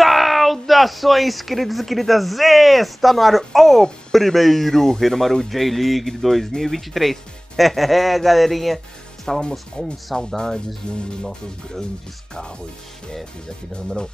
Saudações, queridos e queridas! Está no ar o primeiro Renomaru J-League de 2023. É, galerinha, estávamos com saudades de um dos nossos grandes carros-chefes aqui no Renomaru.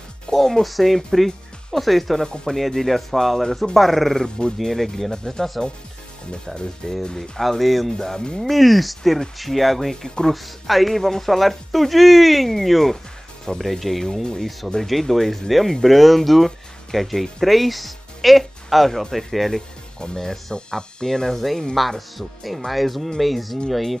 Como sempre, vocês estão na companhia dele, as falas, o Barbudinho Alegria na apresentação. Comentários dele, a lenda Mr. Thiago Henrique Cruz. Aí vamos falar tudinho sobre a J1 e sobre a J2. Lembrando que a J3 e a JFL começam apenas em março. Tem mais um mêsinho aí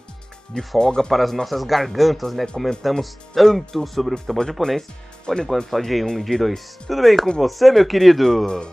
de folga para as nossas gargantas, né? Comentamos tanto sobre o futebol japonês. Por enquanto só J1 e J2. Tudo bem com você, meu querido?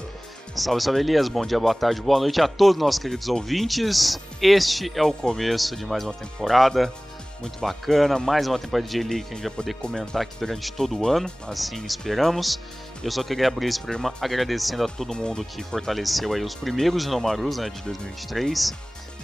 Salve, salve Elias, bom dia, boa tarde, boa noite a todos nossos queridos ouvintes. Este é o começo de mais uma temporada muito bacana. Mais uma temporada de J-League que a gente vai poder comentar aqui durante todo o ano, assim esperamos. Eu só queria abrir esse programa agradecendo a todo mundo que fortaleceu aí os primeiros Nomarus né, de 2023.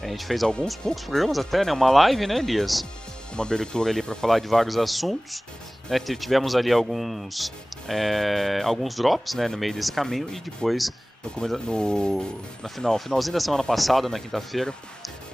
A gente fez alguns poucos programas até, né, uma live, né, Elias? Uma abertura ali para falar de vários assuntos. Né, tivemos ali alguns, é, alguns drops né, no meio desse caminho e depois no, no, na final, finalzinho da semana passada, na quinta-feira,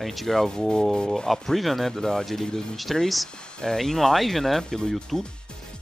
a gente gravou a preview né, da J-League 2023 é, em live né, pelo YouTube.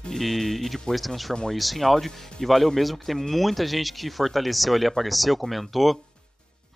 E, e, depois transformou isso em áudio. E valeu mesmo que tem muita gente que fortaleceu ali, apareceu, comentou,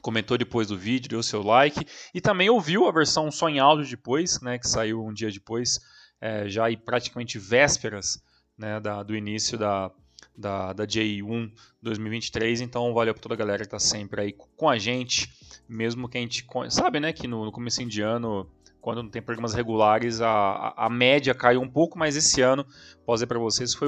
comentou depois do vídeo, deu seu like e também ouviu a versão só em áudio depois, né, que saiu um dia depois, é, já e praticamente vésperas né, da, do início da, da, da J1 2023. Então, valeu para toda a galera que está sempre aí com a gente, mesmo que a gente sabe, né, que no, no começo de ano, quando não tem programas regulares, a, a, a média caiu um pouco, mas esse ano, posso dizer para vocês, foi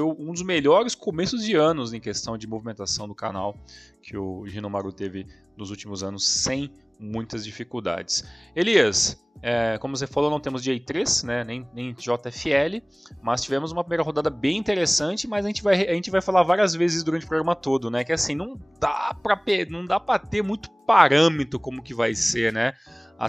um dos melhores começos de anos em questão de movimentação do canal que o Ginomaru teve nos últimos anos, sem muitas dificuldades. Elias, é, como você falou, não temos J3, né, nem, nem JFL, mas tivemos uma primeira rodada bem interessante, mas a gente vai, a gente vai falar várias vezes durante o programa todo, né, que assim, não dá para não dá para ter muito parâmetro como que vai ser, né, a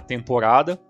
temporada.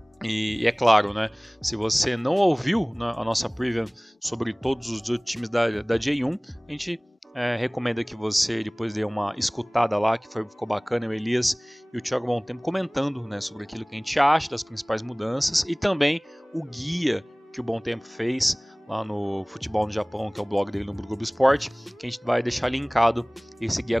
E, e é claro, né, se você não ouviu né, a nossa preview sobre todos os times da, da J1, a gente é, recomendo que você depois dê uma escutada lá, que foi, ficou bacana, o Elias e o Thiago Bom Tempo comentando né, sobre aquilo que a gente acha das principais mudanças e também o guia que o Bom Tempo fez lá no Futebol no Japão, que é o blog dele no Globo Esporte, que a gente vai deixar linkado esse guia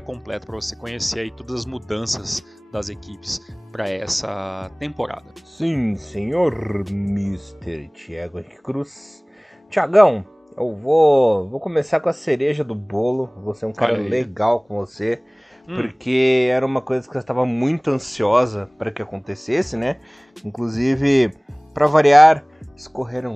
completo para você conhecer aí todas as mudanças das equipes para essa temporada. Sim, senhor Mr. Thiago Cruz. Tiagão, eu vou, vou começar com a cereja do bolo. Vou ser um cara legal com você. Hum. Porque era uma coisa que eu estava muito ansiosa para que acontecesse, né? Inclusive, para variar, escorreram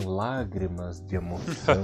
lágrimas de emoção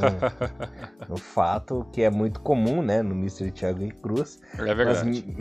no fato que é muito comum, né, no Mr. Thiago e Cruz. É verdade. Me,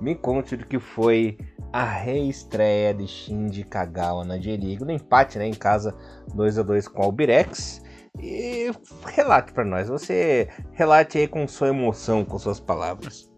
me conte do que foi a reestreia de Shinji Kagawa na J-League, no empate, né, em casa 2 a 2 com o Albirex. E relate para nós. Você relate aí com sua emoção, com suas palavras.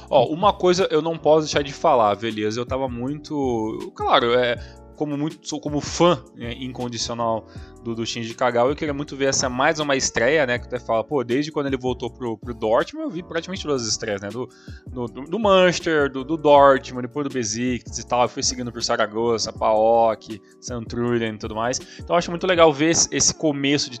Ó, uma coisa eu não posso deixar de falar, beleza? Eu tava muito. Claro, é como muito sou como fã né, incondicional do, do Shinji Kagawa, eu queria muito ver essa mais uma estreia, né? Que até fala, pô, desde quando ele voltou pro, pro Dortmund, eu vi praticamente todas as estreias, né? Do, do, do Manchester, do, do Dortmund, depois do Besiktas e tal, eu fui seguindo por Saragossa, PAOK, Santruden e tudo mais. Então acho muito legal ver esse, começo de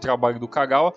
trabalho do Kagawa,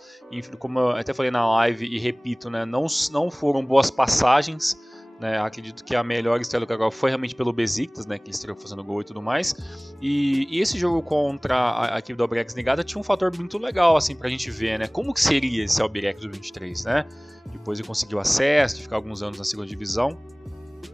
como eu até falei na live e repito, né? Não, não foram boas passagens, né, acredito que a melhor estreia do Kagawa foi realmente pelo Besiktas, né, que estreou fazendo gol e tudo mais. E, e esse jogo contra a, a equipe do Albirex Negada tinha um fator muito legal assim pra gente ver, né? Como que seria esse Albirex do 23, né? Depois ele conseguiu acesso, de ficar alguns anos na segunda divisão.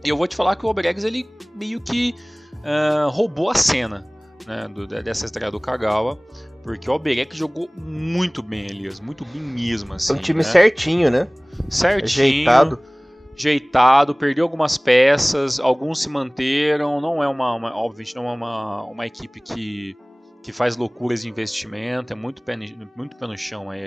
E eu vou te falar que o Albirex ele meio que uh, roubou a cena, né, do, dessa estreia do Kagawa, porque o Alberex jogou muito bem, Elias, muito bem mesmo. Assim, é um time né? certinho, né? Certinho. Ajeitado jeitado, perdeu algumas peças, alguns se manteram. Não é uma, uma obviamente, não é uma, uma equipe que, que faz loucuras de investimento, é muito pé, muito pé no chão aí, a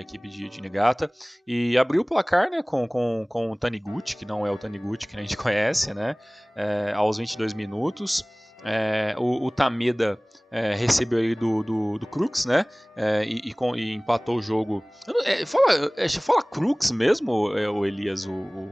equipe de, de Negata. E abriu o placar né, com, com, com o Taniguchi, que não é o Taniguchi que a gente conhece, né, é, aos 22 minutos. É, o, o, Tameda é, recebeu aí do, do, do Crux, né? É, e, e, com, e, empatou o jogo. É, fala, é, fala Crux mesmo, o Elias, o, o,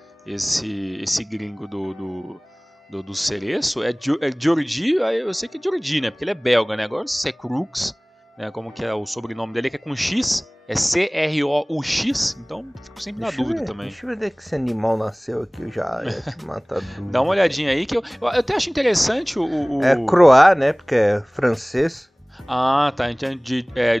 esse, esse gringo do, do, do, do Cereço? É, é Jordi, eu sei que é Jordi, né? Porque ele é belga, né? Agora se é Crux, né? Como que é o sobrenome dele, que é com X. É C-R-O-U-X, então fico sempre na dúvida ver, também. Deixa eu ver que esse animal nasceu aqui, já, já te mata dúvida. Dá uma olhadinha aí, que eu, eu até acho interessante o... o... É Croat, né, porque é francês. Ah, tá, então de, é,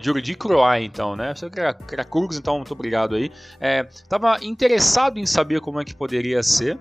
Jordi Croat, então, né? Você que era, era então muito obrigado aí. É, tava interessado em saber como é que poderia ser,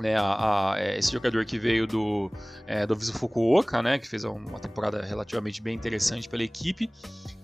né, a, a, é, esse jogador que veio do, é, do Visu Fukuoka, né, que fez uma temporada relativamente bem interessante pela equipe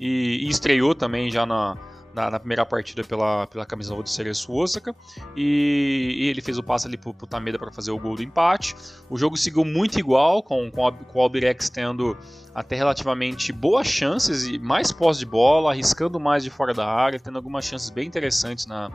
e, e estreou também já na, na, na, primeira partida pela, pela camisa do Cereço Osaka e, e, ele fez o passe ali pro, pro Tameda para fazer o gol do empate. O jogo seguiu muito igual, com, com, a, com o Albirex tendo até relativamente boas chances e mais pós de bola, arriscando mais de fora da área, tendo algumas chances bem interessantes na,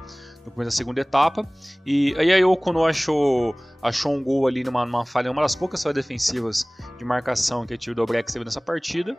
no começo da segunda etapa. E aí o Okono achou, achou um gol ali numa, numa falha, uma das poucas falhas defensivas de marcação que a time do Obrex teve nessa partida.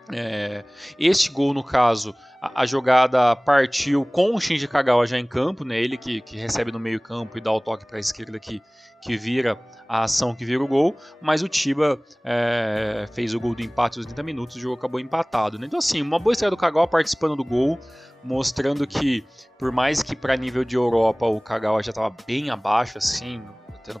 É, este gol, no caso, a, a, jogada partiu com o Shinji Kagawa já em campo, né? ele que, que recebe no meio campo e dá o toque para a esquerda que, que vira a ação que vira o gol, mas o Tiba é, fez o gol do empate aos 30 minutos, o jogo acabou empatado. Né? Então assim, uma boa estreia do Kagawa participando do gol, mostrando que por mais que para nível de Europa o Kagawa já estava bem abaixo, assim, tendo o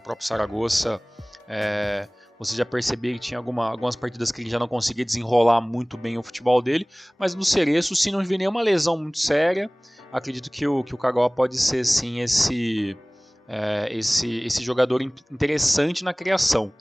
próprio Saragossa... É, você já percebia que tinha alguma, algumas partidas que ele já não conseguia desenrolar muito bem o futebol dele, mas no Cereço, se não vir nenhuma lesão muito séria, acredito que o, que o Kagawa pode ser sim esse, é, esse, esse jogador interessante na criação.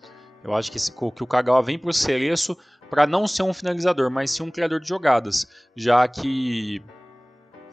Eu acho que, esse, que o Kagawa vem para o Cereço para não ser um finalizador, mas sim um criador de jogadas, já que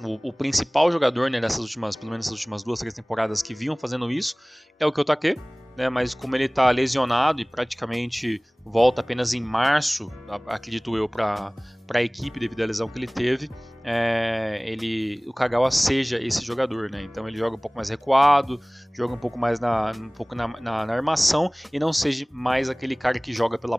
o, o, principal jogador né, dessas últimas, pelo menos essas últimas duas, três temporadas que vinham fazendo isso é o Kyotaque, né, mas como ele está lesionado e praticamente volta apenas em março, acredito eu, para a equipe devido à lesão que ele teve, é, ele, o Kagawa seja esse jogador. Né, então ele joga um pouco mais recuado, joga um pouco mais na, um pouco na, na, na armação e não seja mais aquele cara que joga pela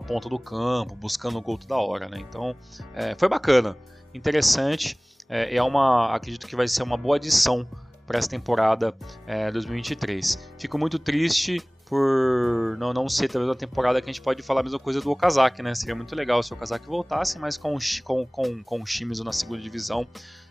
ponta do campo, buscando o gol toda hora. Né, então é, foi bacana, interessante é, é uma, acredito que vai ser uma boa adição para essa temporada é, 2023. Fico muito triste por não, não ser talvez uma temporada que a gente pode falar a mesma coisa do Okazaki, né? Seria muito legal se o Okazaki voltasse, mas com, com, com, com o Shimizu na segunda divisão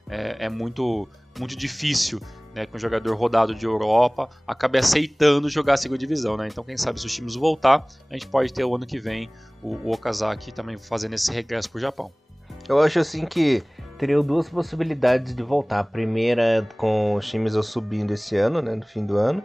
é, é muito, muito difícil né, que um jogador rodado de Europa acabe aceitando jogar a segunda divisão, né? Então, quem sabe se o Shimizu voltar, a gente pode ter o ano que vem o, o Okazaki também fazendo esse regresso para o Japão. Eu acho assim que teriam duas possibilidades de voltar. A primeira com o Shimizu subindo esse ano, né, no fim do ano.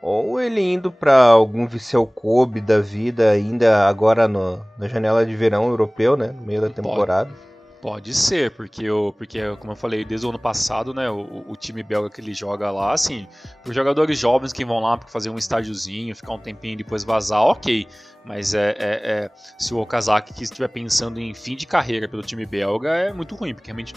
Ou ele indo para algum Viseu Kobe da vida, ainda agora no, na janela de verão europeu, né, no meio da temporada. Pode. Pode ser, porque, eu, porque como eu falei, desde o ano passado, né, o, o time belga que ele joga lá, assim, os jogadores jovens que vão lá para fazer um estágiozinho, ficar um tempinho e depois vazar, ok. Mas é, é, é, se o Okazaki que estiver pensando em fim de carreira pelo time belga, é muito ruim, porque realmente o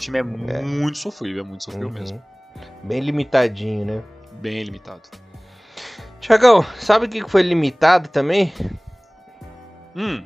time é, é. muito sofrível, é muito sofrível uhum. mesmo. Bem limitadinho, né? Bem limitado. Tiagão, sabe o que foi limitado também? Hum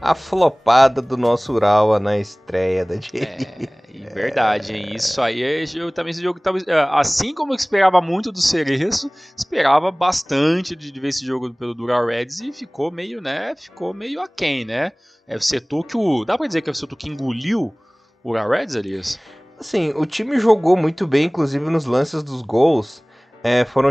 a flopada do nosso Urawa na estreia da J É, verdade, hein? Isso aí, eu também esse jogo é, assim como eu esperava muito do Cereço, esperava bastante de, ver esse jogo pelo Dural Reds e ficou meio, né? Ficou meio aquém, né? É o setor que o. Dá pra dizer que é o setor que engoliu o Ural Reds, Elias? Assim, o time jogou muito bem, inclusive nos lances dos gols. É, foram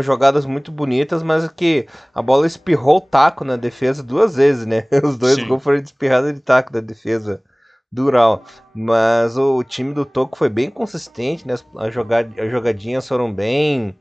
jogadas muito bonitas, mas que a bola espirrou o taco na defesa duas vezes, né? Os dois Sim. gols foram espirrados de taco da defesa dural. Mas o time do Toco foi bem consistente, né? As, jogad as jogadinhas foram bem,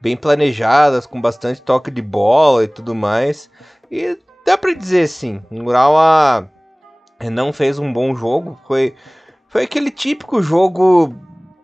bem planejadas, com bastante toque de bola e tudo mais. E dá pra dizer assim, o Ural não fez um bom jogo, foi, foi aquele típico jogo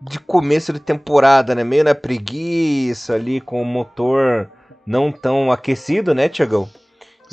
de começo de temporada, né? Meio na preguiça ali, com o motor não tão aquecido, né, Tiagão?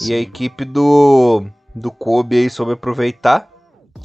E a equipe do, do Kobe aí soube aproveitar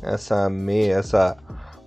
essa, meia, essa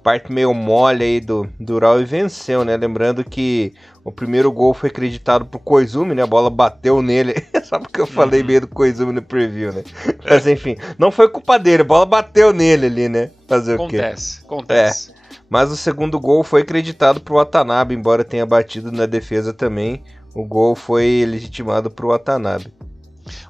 parte meio mole aí do, do Ural e venceu, né? Lembrando que o primeiro gol foi acreditado pro Koizumi, né? A bola bateu nele. Só porque eu falei uhum. meio do Koizumi no preview, né? Mas enfim, não foi culpa dele, a bola bateu nele ali, né? Fazer acontece, o quê? Acontece, acontece. Mas o segundo gol foi acreditado pro Watanabe, embora tenha batido na defesa também. O gol foi legitimado pro Watanabe.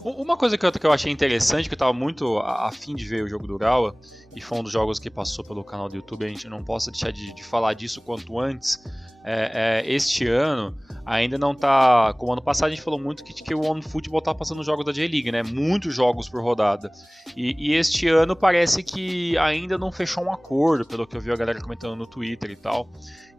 Uma coisa que eu, que eu achei interessante, que eu estava muito afim de ver o jogo do Urawa, e foi um dos jogos que passou pelo canal do YouTube, a gente não possa deixar de, de falar disso quanto antes. É, é, este ano ainda não está. Como ano passado a gente falou muito que, que o One Football tá passando jogos da J-League, né? Muitos jogos por rodada. E, e, este ano parece que ainda não fechou um acordo, pelo que eu vi a galera comentando no Twitter e tal.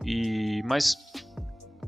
E, mas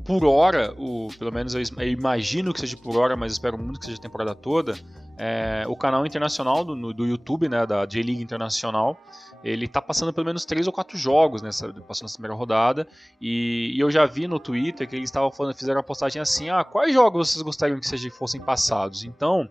por hora, o, pelo menos eu, eu, imagino que seja por hora, mas espero muito que seja a temporada toda, é, o canal internacional do, no, do YouTube, né, da J-League Internacional, ele está passando pelo menos três ou quatro jogos nessa, passando nessa primeira rodada, e, e, eu já vi no Twitter que eles estavam fizeram uma postagem assim, ah, quais jogos vocês gostariam que sejam, fossem passados? Então,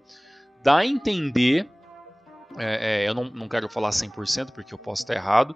dá a entender, é, é, eu não, não quero falar 100% porque eu posso estar errado,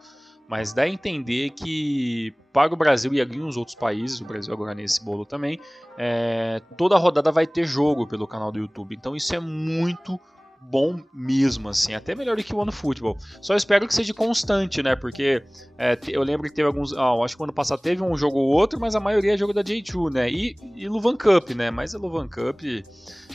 mas dá a entender que para o Brasil e alguns outros países, o Brasil agora nesse bolo também, é, toda rodada vai ter jogo pelo canal do YouTube. Então isso é muito bom mesmo, assim, até melhor do que o ano futebol. Só espero que seja constante, né? Porque é, eu lembro que teve alguns. Ah, acho que ano passado teve um jogo ou outro, mas a maioria é jogo da J2, né? E, e Luvan Cup, né? Mas a Luvan Cup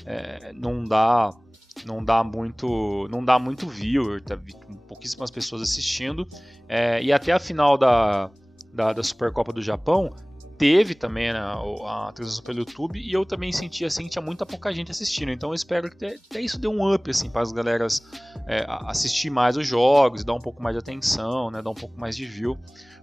é, não dá não dá muito não dá muito viewer, tá pouquíssimas pessoas assistindo. É, e até a final da, da, da, Supercopa do Japão teve também né, a, transmissão pelo YouTube e eu também senti assim tinha muita pouca gente assistindo. Então eu espero que até isso dê um up assim para as galeras é, assistir mais os jogos, dar um pouco mais de atenção, né, dar um pouco mais de view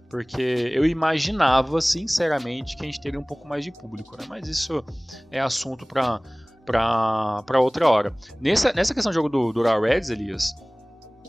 porque eu imaginava, sinceramente, que a gente teria um pouco mais de público, né? Mas isso é assunto para para outra hora. Nessa, nessa questão do jogo do, do Reds, Elias,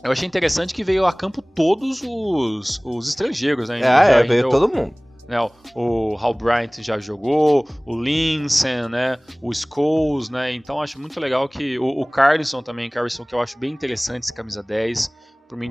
eu achei interessante que veio a campo todos os, os estrangeiros, né? É, é veio todo mundo. Né, o Hal Bryant já jogou, o Linsen, né, o Scholes, né, então acho muito legal que o, o Carlson também, Carlson que eu acho bem interessante esse camisa 10, para mim,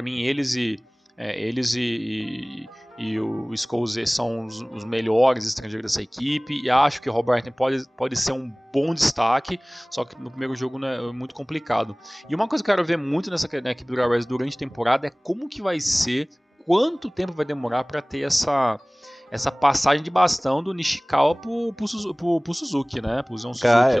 mim eles e é, eles e, e, e o Scholes são os, os, melhores estrangeiros dessa equipe e acho que o Roberto pode, pode ser um bom destaque, só que no primeiro jogo né, é muito complicado. E uma coisa que eu quero ver muito nessa na equipe do Ravens durante a temporada é como que vai ser, quanto tempo vai demorar para ter essa essa passagem de bastão do Nishikawa pro, pro, pro, pro Suzuki, né? Pro Zion Suzuki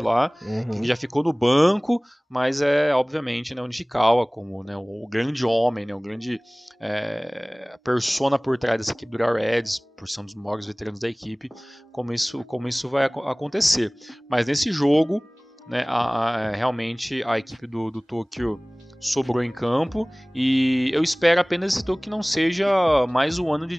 lá, uhum. que já ficou no banco, mas é obviamente né, o Nishikawa como né, o, grande homem, né, o grande é, persona por trás dessa equipe do Reds, por ser um dos maiores veteranos da equipe, como isso, como isso vai acontecer. Mas nesse jogo, né, a, a, realmente a equipe do, do Tokyo sobrou em campo e eu espero apenas esse que não seja mais o ano de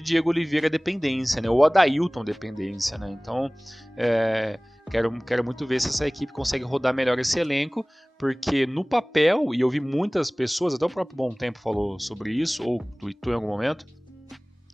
Diego Oliveira dependência, né? Ou Adailton dependência, né? Então, é, quero, quero muito ver se essa equipe consegue rodar melhor esse elenco, porque no papel, e eu vi muitas pessoas, até o próprio Bom Tempo falou sobre isso, ou tweetou em algum momento,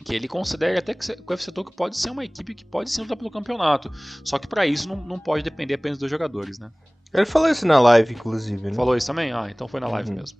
que ele considera até que o FC Tokyo pode ser uma equipe que pode sim lutar pelo campeonato. Só que para isso não, não pode depender apenas dos jogadores, né? Ele falou isso na live, inclusive, né? Falou isso também? Ah, então foi na live uhum. mesmo.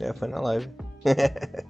É, foi na live.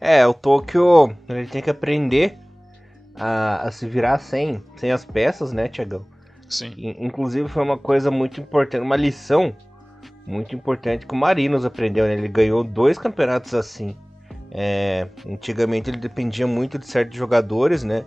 é, o Tokyo, ele tem que aprender a, a, se virar sem, sem as peças, né, Tiagão? Sim. Inclusive foi uma coisa muito importante, uma lição muito importante que o Marinos aprendeu, né? Ele ganhou dois campeonatos assim. É, antigamente ele dependia muito de certos jogadores, né?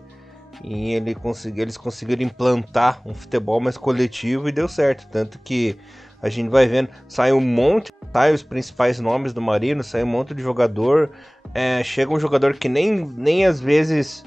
E ele consegui, eles conseguiram implantar um futebol mais coletivo e deu certo. Tanto que a gente vai vendo, sai um monte, sai os principais nomes do Marino, sai um monte de jogador. É, chega um jogador que nem, nem às vezes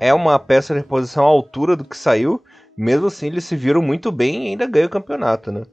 é uma peça de reposição à altura do que saiu. Mesmo assim, eles se viram muito bem e ainda ganham o campeonato, né?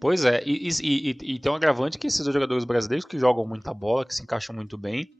Pois é, e, e, e, e tem um agravante que esses dois jogadores brasileiros que jogam muita bola, que se encaixam muito bem,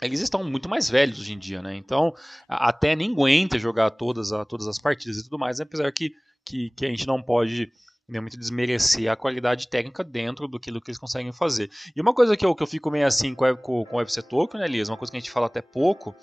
eles estão muito mais velhos hoje em dia, né? Então, até nem aguenta jogar todas, a, todas as partidas e tudo mais, né? apesar que, que, que a gente não pode nem muito desmerecer a qualidade técnica dentro do que, do que eles conseguem fazer. E uma coisa que eu, que eu fico meio assim com, com, com o UFC Tokyo, né, Elias? Uma coisa que a gente fala até pouco,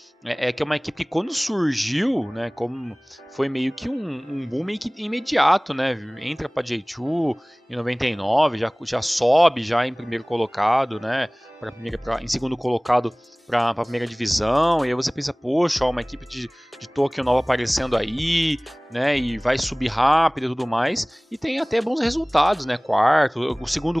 é, é, que é uma equipe que quando surgiu, né, como foi meio que um, um boom meio que imediato, né, entra para J2 em 99, já, já sobe já em primeiro colocado, né, pra primeira, pra, em segundo colocado para a primeira divisão, e aí você pensa, poxa, ó, uma equipe de, de Tokyo nova aparecendo aí, né, e vai subir rápido e tudo mais, e tem até bons resultados, né, quarto, o segundo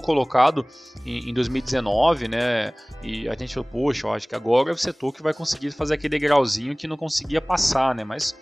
colocado em, em 2019, né, e a gente falou, poxa, eu acho que agora o Tokyo vai conseguir fazer aquele degrauzinho que não conseguia passar, né, mas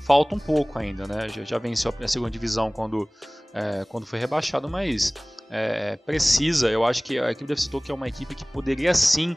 falta um pouco ainda, né, já, já venceu a segunda divisão quando, é, quando foi rebaixado, mas é, precisa, eu acho que a equipe do FC Tokyo é uma equipe que poderia sim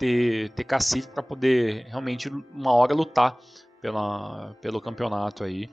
ter, ter cacife para poder realmente uma hora lutar pela, pelo campeonato aí,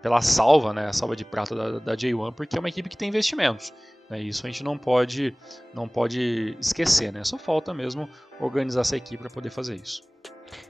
pela salva, né, a salva de prata da, da J1, porque é uma equipe que tem investimentos. Né, isso a gente não pode, não pode esquecer, né? Só falta mesmo organizar essa equipe para poder fazer isso.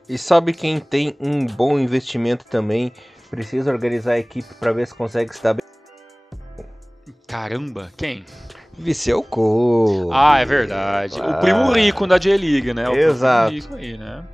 E sabe quem tem um bom investimento também? Precisa organizar a equipe para ver se consegue estar bem. Caramba, quem? Viseu Kobe. Ah, é verdade. Ah. O primo rico da J-League, né? O Exato. Primo rico aí, né?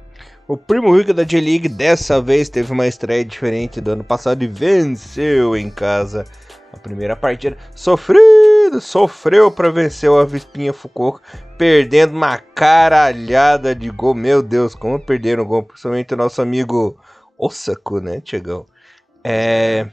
O primo rico da J-League dessa vez teve uma estreia diferente do ano passado e venceu em casa a primeira partida. Sofrido, sofreu para vencer o Avispinha Fukuoka, perdendo uma caralhada de gol. Meu Deus, como perderam o gol, principalmente o nosso amigo Osako, né, Tiagão? É...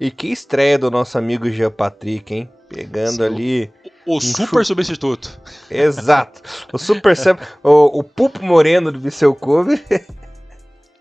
E que estreia do nosso amigo Jean Patrick, hein? Pegando Sim, ali. O, o super substituto. Exato. O super. o, o Pupo Moreno do Viseu Kobe.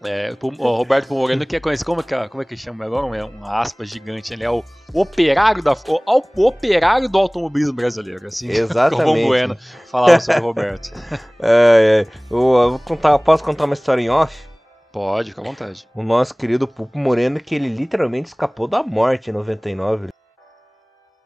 É, o Roberto Moreno que é conhecido, como é que, como é que chama agora? É um aspas gigante, ele é o, operário da o, o, operário do automobilismo brasileiro, assim. Exatamente. o Bueno falava sobre o Roberto. é, é. Eu, eu contar, posso contar uma história em off? Pode, fica à vontade. O nosso querido Pupo Moreno que ele literalmente escapou da morte em 99.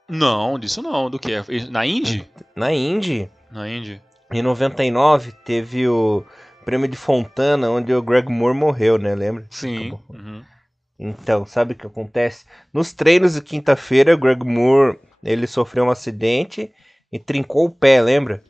Não, disso não. Do que? Na Indy? Na Indy. Na Indy. Em 99 teve o prêmio de Fontana, onde o Greg Moore morreu, né? Lembra? Sim. Uhum. Então, sabe o que acontece? Nos treinos de quinta-feira, o Greg Moore ele sofreu um acidente e trincou o pé, lembra?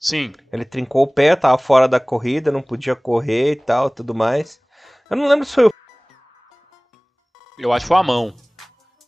Sim. Ele trincou o pé, tava fora da corrida, não podia correr e tal, tudo mais. Eu não lembro se foi o. Eu acho que foi a mão.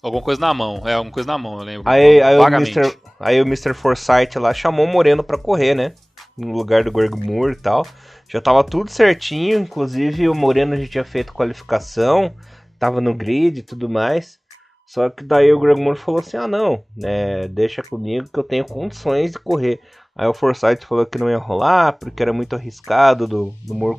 Alguma coisa na mão, é, alguma coisa na mão, eu lembro. Aí, aí, o, Mr., aí o Mr. Forsyth lá chamou o Moreno pra correr, né? No lugar do Greg Moore e tal. Já tava tudo certinho, inclusive o Moreno já tinha feito qualificação, tava no grid e tudo mais. Só que daí o Greg Moore falou assim: ah, não, é, deixa comigo que eu tenho condições de correr. Aí o Forsyth falou que não ia rolar, porque era muito arriscado do, do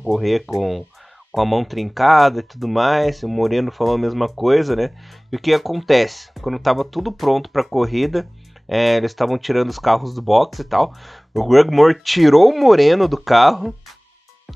correr com com a mão trincada e tudo mais. O Moreno falou a mesma coisa, né? E o que acontece? Quando estava tudo pronto para a corrida, é, eles estavam tirando os carros do box e tal. O Greg Moore tirou o Moreno do carro,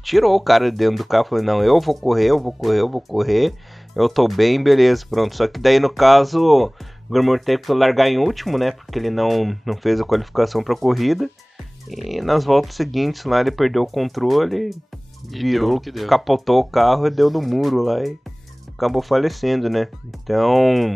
tirou o cara dentro do carro. Falou: Não, eu vou correr, eu vou correr, eu vou correr. Eu tô bem, beleza, pronto. Só que daí no caso, Moore teve que largar em último, né? Porque ele não, não fez a qualificação para a corrida. E nas voltas seguintes lá ele perdeu o controle, virou, capotou o carro e deu no muro lá e acabou falecendo, né? Então,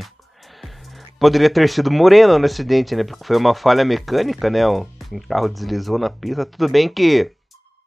poderia ter sido Moreno no acidente, né? Porque foi uma falha mecânica, né? O, carro deslizou na pista. Tudo bem que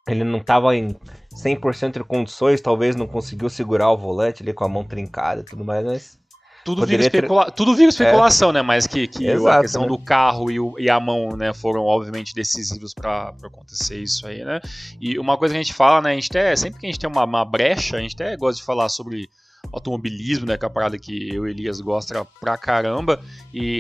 ele não estava em 100% de condições, talvez não conseguiu segurar o volante ali com a mão trincada e tudo mais, mas tudo vira, especula... ter... Tudo vira especulação, é. né? Mas que, que Exato, a questão né? do carro e, o, e, a mão, né, foram obviamente decisivos para acontecer isso aí, né? E uma coisa que a gente fala, né? A gente até, sempre que a gente tem uma, uma brecha, a gente até gosta de falar sobre automobilismo, né? Que é a parada que eu e Elias gosta pra caramba. E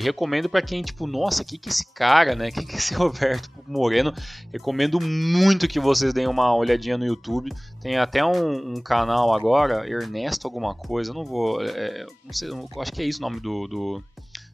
recomendo para quem, tipo, nossa, que que esse cara, né? Que é esse Roberto Moreno? Recomendo muito que vocês deem uma olhadinha no YouTube. Tem até um, um canal agora, Ernesto alguma coisa, não vou. É, não sei, acho que é isso o nome do. do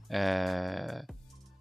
é,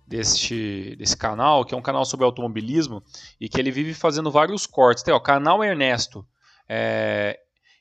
deste, desse canal, que é um canal sobre automobilismo, e que ele vive fazendo vários cortes. Tem, ó, canal Ernesto. É,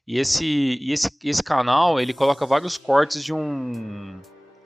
e esse, e esse, esse canal, ele coloca vários cortes de um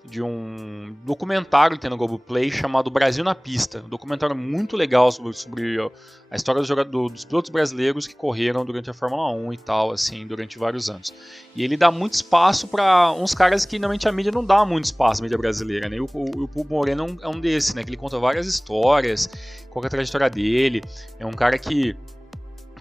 de um documentário que tem no Globoplay chamado Brasil na Pista. Um documentário muito legal sobre, sobre a história dos, jogadores, dos pilotos brasileiros que correram durante a Fórmula 1 e tal, assim, durante vários anos. E ele dá muito espaço para uns caras que normalmente a mídia não dá muito espaço, a mídia brasileira, né? E o, o, Moreno é um, é um desses, né? Que ele conta várias histórias, qual é a trajetória dele. É um cara que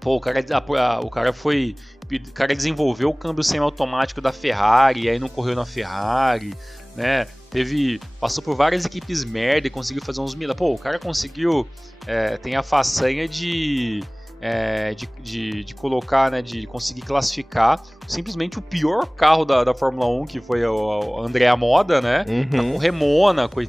pô, o cara, a, o cara foi. O cara desenvolveu o câmbio semiautomático da Ferrari, aí não correu na Ferrari, né? teve passou por várias equipes merda e conseguiu fazer uns milagres. Pô, o cara conseguiu é, tem a façanha de é, de, de, de, colocar, né, de conseguir classificar simplesmente o pior carro da, da Fórmula 1, que foi o, o André Moda, né? Uhum. Tá com Remônaco e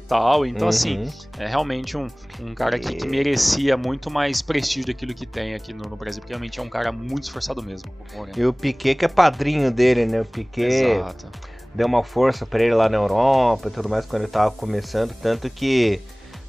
tal. Então, assim, uhum. assim, é realmente um, um cara que, que, merecia muito mais prestígio daquilo que tem aqui no, no, Brasil, porque realmente é um cara muito esforçado mesmo. E o Piquet, que é padrinho dele, né? O Piquet. Exato. Deu uma força para ele lá na Europa e tudo mais quando ele tava começando. Tanto que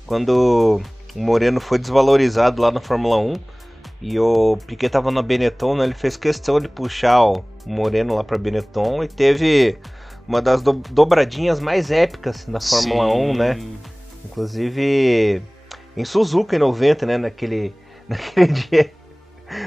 quando o Moreno foi desvalorizado lá na Fórmula 1, e o Piquet tava na Benetton, né? Ele fez questão de puxar o Moreno lá pra Benetton e teve uma das do dobradinhas mais épicas da Fórmula Sim. 1, né? Inclusive em Suzuka em 90, né? Naquele, naquele dia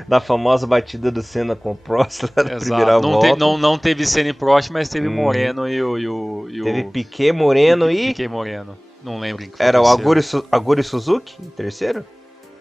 da famosa batida do Senna com o Prost lá na primeira não volta. Te, não, não teve Senna e Prost, mas teve hum. Moreno e o, e o, e Teve Piquet, Moreno e... Piquet Moreno. Não lembro quem foi Era o Aguri, Aguri Suzuki, terceiro?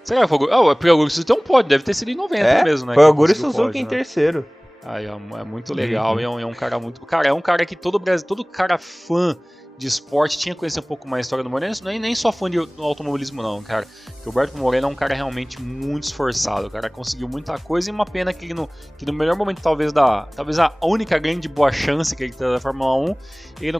Será que foi o Ah, porque o Aguri Suzuki tem um pódio, deve ter sido em 90 é, mesmo, né? Foi o Aguri Suzuki pódio, em né? terceiro. Aí, é, é muito legal, uhum. é, um, é um cara muito. Cara, é um cara que todo Brasil, todo cara fã de esporte tinha que conhecer um pouco mais a história do Moreno. Nem, nem só fã de automobilismo, não, cara. Porque o Roberto Moreno é um cara realmente muito esforçado. Cara conseguiu muita coisa e uma pena que, no, que no melhor momento, talvez, da. Talvez a única grande boa chance que ele teve da Fórmula 1, ele não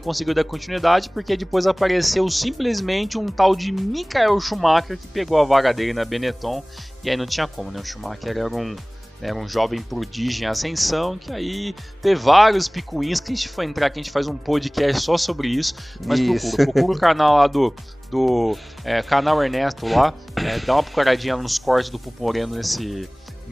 conseguiu dar continuidade, porque depois apareceu simplesmente um tal de Michael Schumacher que pegou a vaga dele na Benetton. E aí não tinha como, né? O Schumacher era um né, um jovem prodígio em ascensão, que aí tem vários picuinhos que a gente for entrar aqui, a gente faz um podcast só sobre isso, mas isso. procura, procura o canal lá do, do é, canal Ernesto lá, é, dá uma procuradinha nos cortes do Pupo Moreno nesse...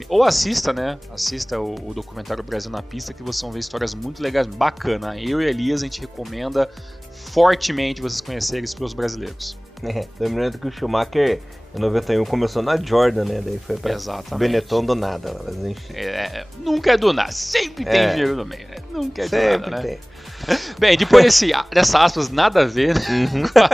Ou assista, né? Assista o, o, documentário Brasil na Pista, que vocês vão ver histórias muito legais, bacana. Eu e Elias, a gente recomenda fortemente vocês conhecerem isso para os brasileiros. É, lembrando que o Schumacher em 91 começou na Jordan, né? Daí foi pra Exatamente. Benetton do nada. Mas enfim. É, é, nunca é do nada, sempre tem é. dinheiro no meio, né? Nunca é sempre do nada, né? Tem. Bem, depois desse, dessa aspas, nada a ver né, uhum. com o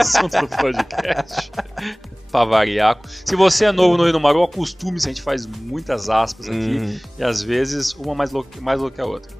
assunto do podcast. pra variar. Se você é novo no Inomaru, acostume-se, a gente faz muitas aspas aqui. Uhum. E às vezes uma mais louca, mais louca que a outra.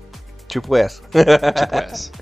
Tipo essa. tipo essa.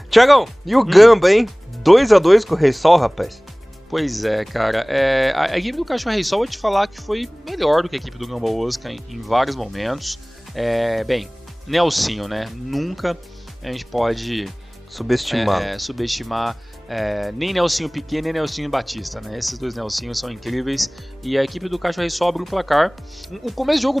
Tiagão, e o hum. Gamba, hein? 2x2 com o Rei Sol, rapaz. Pois é, cara. É, a, a, equipe do Cachorro Rei Sol, vou te falar que foi melhor do que a equipe do Gamba Oscar em, em vários momentos. É, bem, Nelsinho, né? Nunca a gente pode subestimar, é, subestimar é, nem Nelsinho Piquet, nem Nelsinho Batista, né? Esses dois Nelsinhos são incríveis. E a equipe do Cachorro Rei Sol abriu o placar. O começo do jogo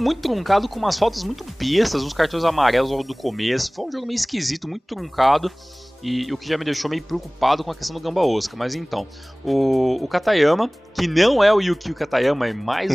muito truncado, com umas faltas muito bestas, uns cartões amarelos do começo. Foi um jogo meio esquisito, muito truncado. E, o que já me deixou meio preocupado com a questão do Gamba Osca. Mas então, o, o Katayama, que não é o Yukio Katayama, é mais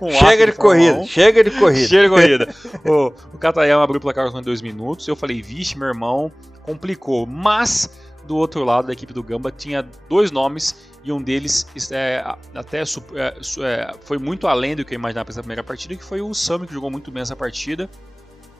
um Chega de corrida, chega de corrida. Chega de corrida. o, o Katayama abriu o placar com dois minutos. Eu falei, vixe, meu irmão, complicou. Mas do outro lado da equipe do Gamba tinha dois nomes e um deles é, até é, é, foi muito além do que eu imaginava para essa primeira partida, que foi o Sami, que jogou muito bem essa partida,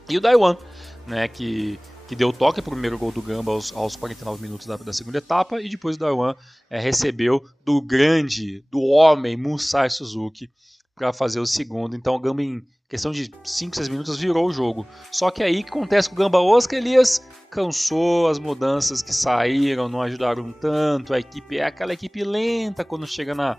e o Daiwan, né, que que deu toque para o primeiro gol do Gamba aos, aos 49 minutos da, da, segunda etapa, e depois o Darwan é, recebeu do grande, do homem Musai Suzuki para fazer o segundo. Então o Gamba, em questão de 5, 6 minutos, virou o jogo. Só que aí que acontece com o Gamba Oscar, Elias cansou, as mudanças que saíram não ajudaram tanto, a equipe é aquela equipe lenta quando chega na,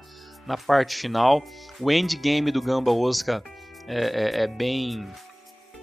na parte final. O endgame do Gamba Oscar é, é, é bem.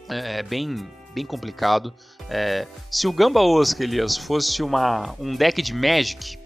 É, é bem bem complicado. É, se o Gamba Oscar, Elias, fosse uma, um deck de Magic,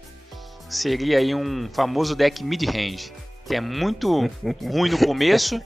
seria aí um famoso deck mid-range. Que é muito ruim no começo,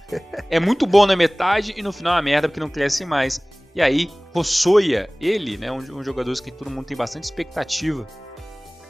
é muito bom na metade e no final é uma merda porque não cresce mais. E aí, Rossoia, ele, né, um, um jogador que todo mundo tem bastante expectativa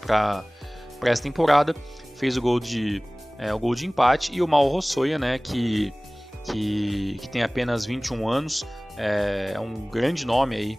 para essa temporada, fez o gol de é, o gol de empate e o Mal Rossoia, né, que, que, que tem apenas 21 anos, é, é um grande nome aí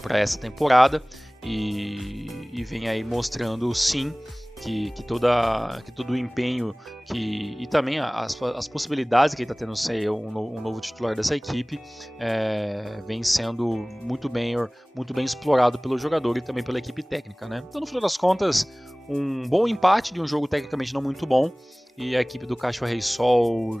para essa temporada e, e, vem aí mostrando sim que, que, toda, que todo o empenho que, e também as, as possibilidades que ele está tendo ser um, um, novo titular dessa equipe é, vem sendo muito bem, muito bem explorado pelo jogador e também pela equipe técnica. Né? Então, no final das contas, um bom empate de um jogo tecnicamente não muito bom e a equipe do Caixa Rei Sol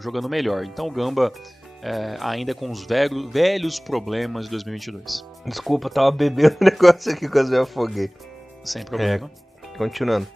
jogando melhor. Então, o Gamba é, ainda com os velho, velhos problemas de 2022. Desculpa, tava bebendo um negócio aqui quase eu afoguei. Sem problema. continuando.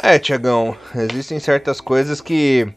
É, Tiagão, existem certas coisas que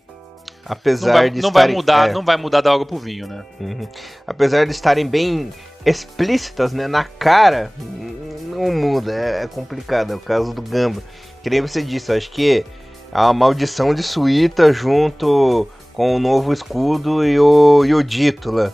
apesar não vai, de não estarem, vai mudar, é, não vai mudar da água pro vinho, né? uhum. apesar de estarem bem explícitas, né, na cara, não muda, é, é complicado, é o caso do Gamba. Que nem você disse, acho que a maldição de Suíta junto com o novo escudo e o, e o dito lá.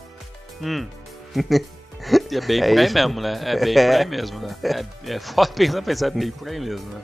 Hum. É bem É por aí isso. mesmo, né? É bem por aí mesmo, né? É, é foda pensar, pensar, é bem por aí mesmo, né?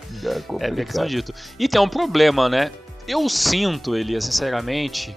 É É bem questão dito. E tem um problema, né? Eu sinto, Elias, sinceramente,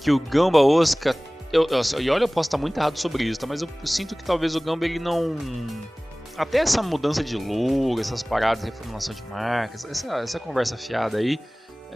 que o Gamba Oscar. Eu, eu- e olha, eu posso estar muito errado sobre isso, tá? Mas eu sinto que talvez o Gamba ele não. Até essa mudança de logo, essas paradas, reformulação de marcas, essa, essa conversa fiada aí,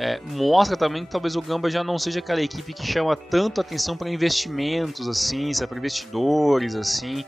é, mostra também que talvez o Gamba já não seja aquela equipe que chama tanto atenção para investimentos, assim, para investidores, assim.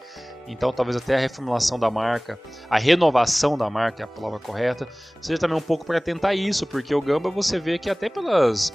Então talvez até a reformulação da marca, a renovação da marca é a palavra correta, seja também um pouco para tentar isso, porque o Gamba você vê que até pelas.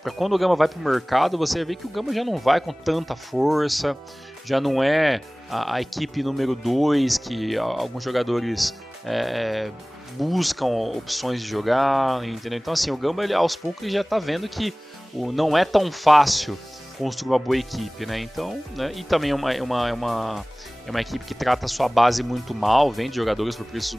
Pra quando o Gamba vai pro mercado, você vê que o Gamba já não vai com tanta força, já não é a, a equipe número 2 que alguns jogadores é, buscam opções de jogar, entendeu? Então assim, o Gamba ele, aos poucos ele já tá vendo que o, não é tão fácil construir uma boa equipe, né? Então, né? E também é uma, é uma, é uma, é uma equipe que trata a sua base muito mal, vende jogadores por preços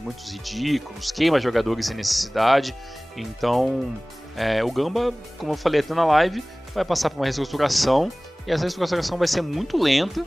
muito ridículos, queima jogadores sem necessidade. Então, é, o Gamba, como eu falei até na live, vai passar por uma reestruturação e essa reestruturação vai ser muito lenta.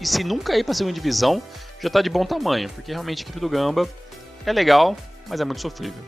E se nunca ir para a segunda divisão, já está de bom tamanho, porque realmente a equipe do Gamba é legal, mas é muito sofrível.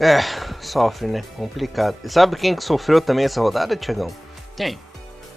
É, sofre, né? Complicado. E sabe quem que sofreu também essa rodada, Tiagão? Quem?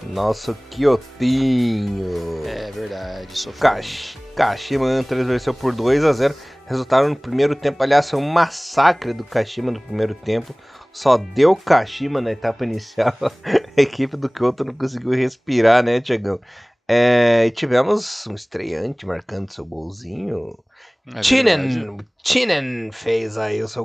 Nosso Quiotinho. É verdade, sofreu. Kash, Kashima venceu por 2 a 0 Resultado no primeiro tempo, aliás, foi um massacre do Kashima no primeiro tempo. Só deu Kashima na etapa inicial. A equipe do Kyoto não conseguiu respirar, né, Tiagão? É, e tivemos um estreante marcando seu golzinho. É verdade. Chinen, Chinen fez aí o seu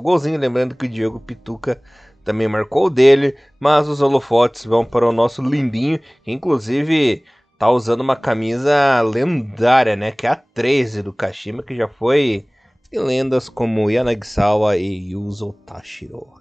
golzinho, lembrando que o Diego Pituca também marcou o dele, mas os holofotes vão para o nosso lindinho, que inclusive tá usando uma camisa lendária, né, que é a 13 do Kashima, que já foi em lendas como Yanagisawa e Yuzo Tashiro.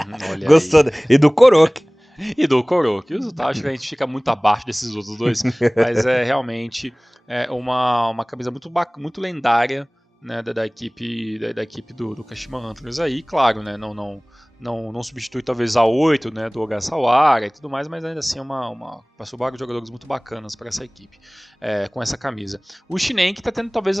Olha Gostou? aí. E do Koroki. E do Koroki. O acho que a gente fica muito abaixo desses outros dois, mas é realmente é uma, uma camisa muito, muito lendária né, da, da equipe da, da equipe do, do Kashima Antlers aí, claro, né, não, não, não, não substitui talvez a 8 né, do Ogasawara e tudo mais, mas ainda assim é uma, uma passou vários jogadores muito bacanas para essa equipe é, com essa camisa. O Shinen que está tendo talvez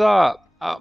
a, a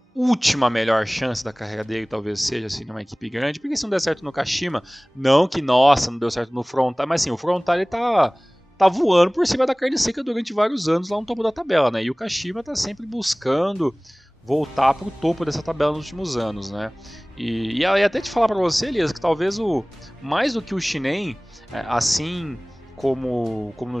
última melhor chance da carreira dele, talvez seja assim numa equipe grande, porque se não der certo no Kashima, não que nossa, não deu certo no Frontal, mas assim, o Frontal ele tá tá voando por cima da carne seca durante vários anos lá no topo da tabela, né? E o Kashima tá sempre buscando voltar para o topo dessa tabela nos últimos anos, né? E, e até te falar para você, Elias, que talvez o mais do que o Shinen, é, assim como, como no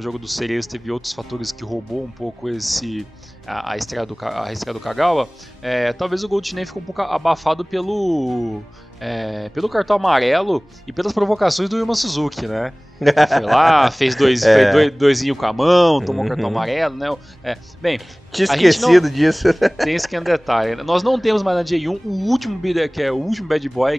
jogo do Cerezo teve outros fatores que roubou um pouco esse a, a estreia do a estreia do Kagawa, é, talvez o Gold Shinen ficou um pouco abafado pelo é, pelo cartão amarelo e pelas provocações do Yuma Suzuki, né? Foi lá, fez dois, É. fez dois, doisinho com a mão, tomou Uhum. cartão amarelo, né? É, bem, Tinha esquecido disso. tem esse pequeno detalhe. né? Nós não temos mais na J1 o último que é o último bad boy,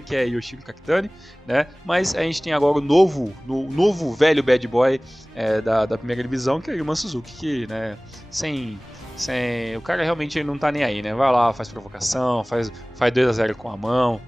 que é Yoshiro Kakitani, né? Mas a gente tem agora o novo, no, novo velho bad boy é, da, da primeira divisão, que é o Yuma Suzuki, que, né, sem, sem. O cara realmente não tá nem aí, né? Vai lá, faz provocação, faz, faz 2x0 com a mão.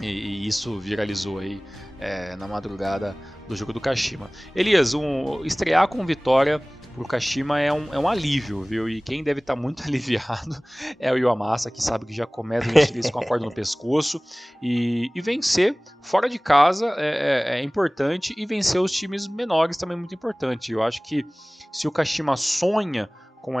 E, e isso viralizou aí é, na madrugada do jogo do Kashima. Elias, um, estrear com vitória pro Kashima é um, é um alívio, viu? E quem deve estar muito aliviado é o Iwamasa, que sabe que já começa trilhos com a corda no pescoço. E, e vencer fora de casa é, é- é importante e vencer os times menores também é muito importante. Eu acho que se o Kashima sonha com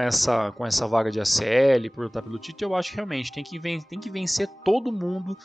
essa, com essa vaga de ACL por lutar pelo título, eu acho que realmente tem que, tem que vencer todo mundo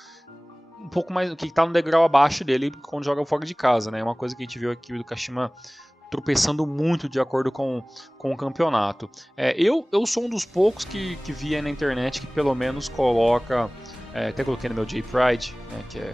um pouco mais que está no degrau abaixo dele quando joga fora de casa, né? É uma coisa que a gente viu aqui do Kashima tropeçando muito de acordo com, com o campeonato. É, eu, eu sou um dos poucos que, que vi na internet que pelo menos coloca, é, até coloquei no meu J-Pride, né, que é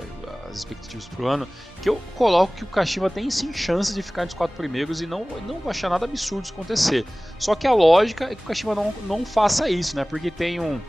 as expectativas pro ano, que eu coloco que o Kashima tem sim chance de ficar entre os quatro primeiros e não, não achar nada absurdo isso acontecer. Só que a lógica é que o Kashima não, não faça isso, né? Porque tem um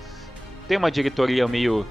tem uma diretoria meio,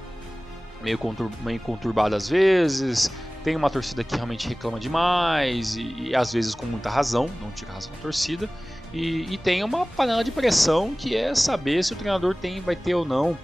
meio, contur, meio conturbada às vezes, tem uma torcida que realmente reclama demais e, e às vezes com muita razão, não tira razão da torcida. E, e, tem uma panela de pressão que é saber se o treinador tem, vai ter ou não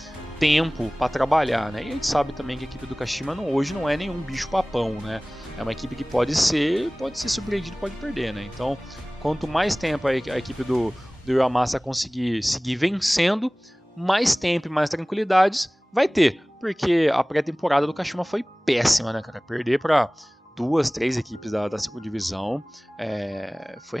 tempo para trabalhar, né? E a gente sabe também que a equipe do Kashima não, hoje não é nenhum bicho papão, né? É uma equipe que pode ser, pode ser surpreendido, pode perder, né? Então, quanto mais tempo a, equipe do, do Yamasa conseguir seguir vencendo, mais tempo e mais tranquilidades vai ter porque a pré-temporada do Kashima foi péssima, né, cara? Perder para duas, três equipes da, da segunda divisão é, foi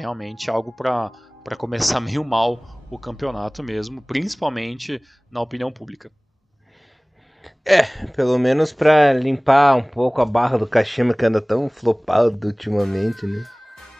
realmente algo para começar meio mal o campeonato mesmo, principalmente na opinião pública. É, pelo menos para limpar um pouco a barra do Kashima que anda tão flopado ultimamente, né?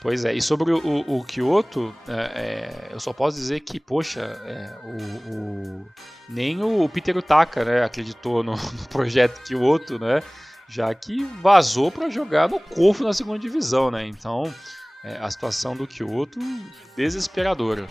Pois é, e sobre o, o Kyoto, é, é, eu só posso dizer que, poxa, é, o, o, nem o Peter Utaka né, acreditou no, no, projeto Kyoto, né? Já que vazou para jogar no Kofu na segunda divisão, né? Então, é, a situação do Kyoto desesperadora.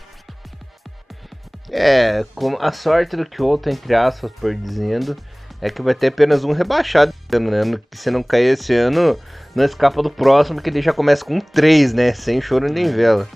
É, a sorte do Kyoto, entre aspas, por dizendo, é que vai ter apenas um rebaixado, né? Se não cair esse ano, não escapa do próximo, que ele já começa com 3, né? Sem choro nem vela.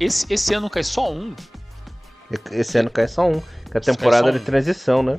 Esse, esse ano cai só um? Esse ano cai só um. Que é a temporada de transição, né?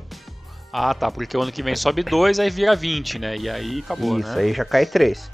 Ah, tá. Porque o ano que vem sobe 2, aí vira 20, né? E aí acabou, Isso, né? aí já cai 3.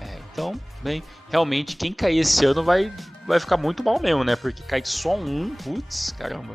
É, então, bem, realmente quem cair esse ano vai, vai ficar muito mal mesmo, né? Porque cai só um, putz, caramba.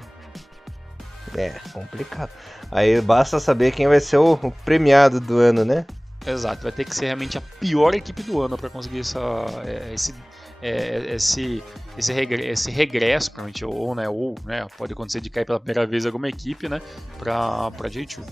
É, complicado. Aí basta saber quem vai ser o, o premiado do ano, né? Exato, vai ter que ser realmente a pior equipe do ano para conseguir essa, é, esse, é, esse, esse, regresso, esse regresso provavelmente, ou, né, ou né, pode acontecer de cair pela primeira vez alguma equipe, né, pra, pra J2.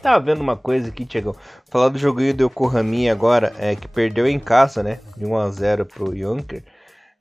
Tava vendo uma coisa aqui, Tiagão. Falar do joguinho do Yokohama agora, é, que perdeu em casa, né, de 1x0 pro Junker.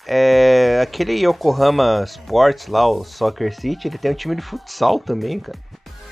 É, aquele Yokohama Sports lá, o Soccer City, ele tem um time de futsal também, cara.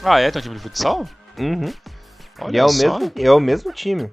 Ah, é? Tem um time de futsal? Uhum. Olha e é o, mesmo, é o mesmo time.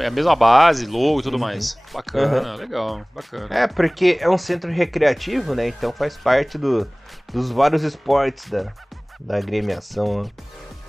É a mesma base, logo e tudo uhum. mais. Bacana, uhum. legal, bacana. É, porque é um centro recreativo, né? Então faz parte do, dos vários esportes da, da agremiação. Né?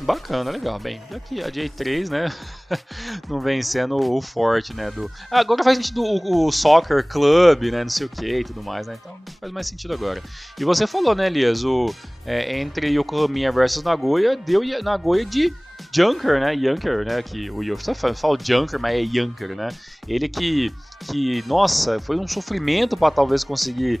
Bacana, legal. Bem, aqui a J3, né? não vem sendo o forte, né? Do... Agora faz sentido o, o Soccer Club, né? Não sei o que e tudo mais, né? Então faz mais sentido agora. E você falou, né, Elias? O, é, entre Yokohama versus Nagoya, deu Nagoya de Junker, né? Junker, né? Que o Yoshi fala Junker, mas é Junker, né? Ele que, que nossa, foi um sofrimento para talvez conseguir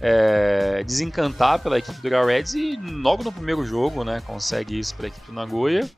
é, desencantar pela equipe do Real Reds e logo no primeiro jogo, né? Consegue isso para a equipe do Nagoya.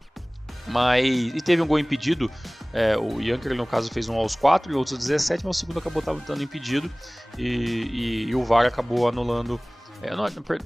Mas, e teve um gol impedido. É, o Junker, no caso, fez um aos 4 e outros 17, mas o segundo acabou estando impedido e, e, e, o VAR acabou anulando. É, não, acho que foi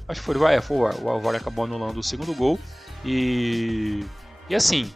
é, foi o VAR. O VAR acabou anulando o segundo gol. E e assim,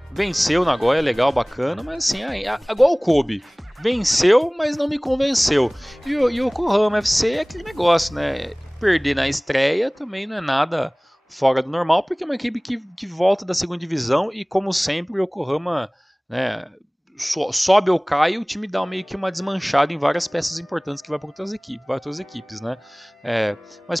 venceu Nagoya, legal, bacana, mas assim, igual o Kobe. Venceu, mas não me convenceu. E e o Yokohama FC é aquele negócio, né? Perder na estreia também não é nada fora do normal, porque é uma equipe que, que volta da segunda divisão e, como sempre, o Yokohama né, so, sobe ou cai e o time dá meio que uma desmanchada em várias peças importantes que vai para outras equipes, outras equipes né? É, mas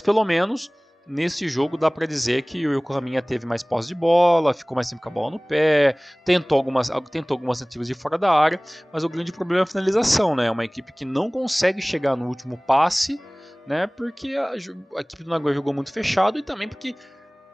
pelo menos nesse jogo dá para dizer que o Yokohama teve mais posse de bola, ficou mais tempo com a bola no pé, tentou algumas, tentou algumas tentativas de fora da área, mas o grande problema é a finalização, né? É uma equipe que não consegue chegar no último passe, né? Porque a, a equipe do Nagoya jogou muito fechado e também porque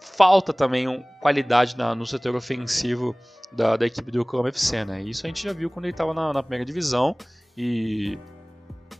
falta também um, qualidade na, no setor ofensivo da, da equipe do Yokohama FC, né? Isso a gente já viu quando ele estava na, na primeira divisão e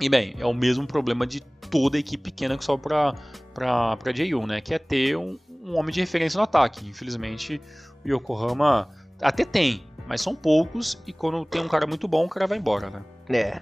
e bem, é o mesmo problema de toda a equipe pequena que sobe para para J1, né? Que é ter um, um, homem de referência no ataque. Infelizmente, o Yokohama até tem, mas são poucos e quando tem um cara muito bom, o cara vai embora, né? É,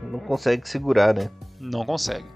não consegue segurar, né? Não consegue.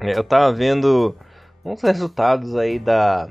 É, eu tava vendo uns resultados aí da,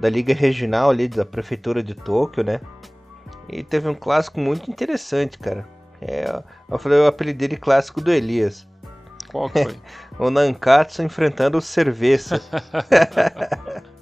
da Liga Regional ali, da Prefeitura de Tóquio, né? E teve um clássico muito interessante, cara. É, eu falei o apelido dele clássico do Elias. Qual que foi? o Nankatsu enfrentando o Cerveza.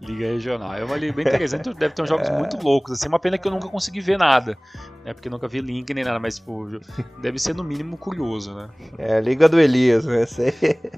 liga regional. É uma liga bem interessante, deve ter uns jogos é... muito loucos, assim, uma pena que eu nunca consegui ver nada, né, porque eu nunca vi link nem nada, mas, tipo, deve ser no mínimo curioso, né. É, Liga do Elias, né, sei.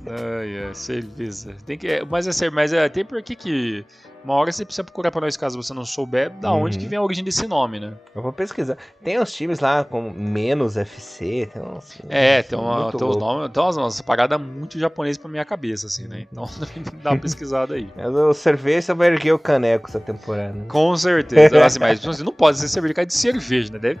Ai, é, cerveza. Tem que, mas, assim, mas é, tem por que que Uma hora você precisa procurar pra nós caso você não souber da Uhum. onde que vem a origem desse nome, né? Eu vou pesquisar. Tem uns times lá com menos FC, tem uns. É, tem, uma, tem uns louco. nomes, tem umas, umas paradas muito japonesas pra minha cabeça, assim, né? Então dar uma pesquisada aí. Mas o cerveja vai erguer o caneco essa temporada. né? Com certeza. Assim, mas assim, não pode ser cerveja de cerveja, né? Deve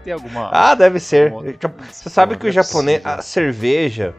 ter alguma. Ah, deve ser. Uma- Você sabe que o é japonês. possível. A cerveja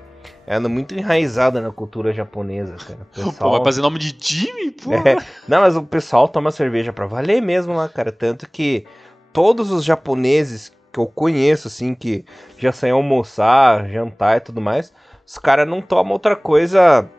ela é muito enraizada na cultura japonesa, cara. O Pô, pessoal- vai fazer nome de time? Pô. É. Não, mas o pessoal toma cerveja pra valer mesmo lá, cara. Tanto que todos os japoneses que eu conheço, assim, que já saem almoçar, jantar e tudo mais, os caras não tomam outra coisa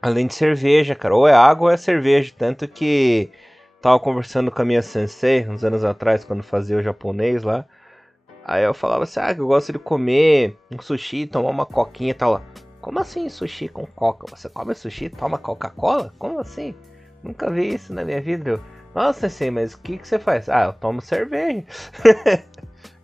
além de cerveja, cara. Ou é água ou é cerveja. Tanto que tava conversando com a minha sensei uns anos atrás, quando fazia o japonês lá. Aí eu falava assim, ah, que eu gosto de comer um sushi, tomar uma coquinha e tal. Como assim sushi com coca? Você come sushi e toma Coca-Cola? Como assim? Nunca vi isso na minha vida. Nossa, sensei, mas o que, que você faz? Ah, eu tomo cerveja.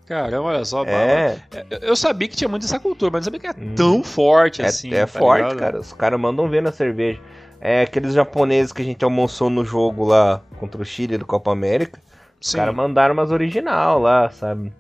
Caramba, olha só. É, Eu- Eu sabia que tinha muito essa cultura, mas não sabia que era Hum. tão forte é, assim. é tá forte, ligado? cara. Os caras mandam ver na cerveja. É aqueles japoneses que a gente almoçou no jogo lá contra o Chile do Copa América. Os caras mandaram umas original lá, sabe?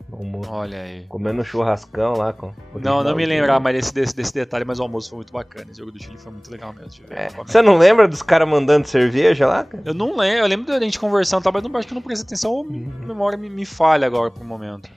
Olha aí. Comendo churrascão lá com. Não, não me lembrar mais desse, desse, desse detalhe, mas o almoço foi muito bacana. Esse jogo do Chile foi muito legal mesmo. É, Você não lembra dos caras mandando cerveja lá, cara? Eu não lembro, eu lembro da gente conversando, e tal, mas não acho que eu não prestei atenção, ou Uhum. a memória me, me falha agora pro momento.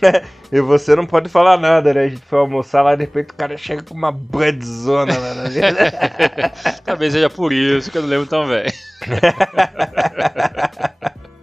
E você não pode falar nada, né? A gente foi almoçar lá, de repente o cara chega com uma budzona lá na vida. Talvez seja por isso que eu não lembro tão bem.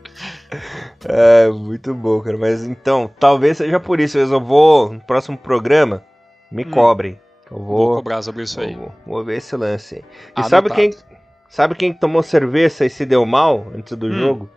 É, muito bom, cara. Mas então, talvez seja por isso. Eu vou, no próximo programa, me Hum. cobrem. Eu Vou vou, cobrar sobre isso aí. vou, vou ver esse lance aí. E Anotado. sabe quem, sabe quem tomou cerveja e se deu mal antes do Hum. jogo?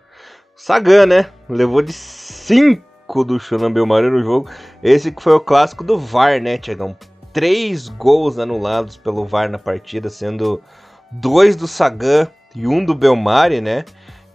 Sagan, né? Levou de 5 do Shonan Belmari no jogo. Esse que foi o clássico do VAR, né, Tiagão? Três gols anulados pelo VAR na partida, sendo dois do Sagan e um do Belmari, né?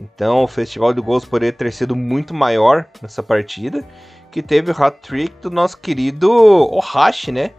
Então o festival de gols poderia ter sido muito maior nessa partida. Que teve o hat-trick do nosso querido Ohashi, né?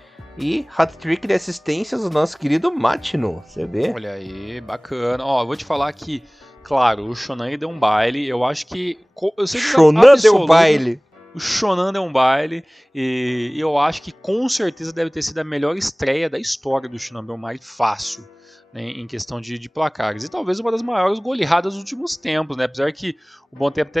E hat-trick de assistências do nosso querido Matino. Você vê? Olha aí, bacana. Ó, eu vou te falar que, claro, o Shonan deu um baile. Eu acho que. Eu sei que Shonan deu absoluto, baile. O Shonan deu um baile. E eu acho que com certeza deve ter sido a melhor estreia da história do Shonan Belmari, fácil. Né, em questão de, de placares. E talvez uma das maiores goleadas dos últimos tempos, né? Apesar que o Bom Tempo até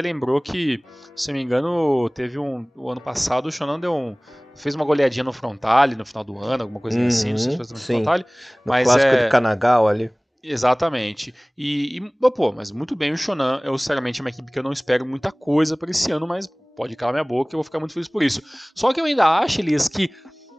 lembrou que, se não me engano, teve um. O ano passado o Shonan deu um. Fez uma goleadinha no Frontale no final do ano, alguma coisa assim, não sei se Uhum, foi no sim. Frontale. No Mas clássico é- de Kanagawa ali. Exatamente. E, e, pô, mas muito bem o Shonan. Eu, sinceramente, é uma equipe que eu não espero muita coisa para esse ano, mas pode calar minha boca, eu vou ficar muito feliz por isso. Só que eu ainda acho, Elias, que,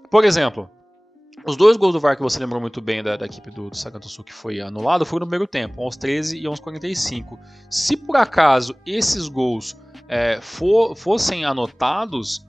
por exemplo, os dois gols do VAR que você lembrou muito bem da, da equipe do, do Sagantosu que foi anulado foram no primeiro tempo, aos 13 e aos 45. Se por acaso esses gols é, for- fossem anotados,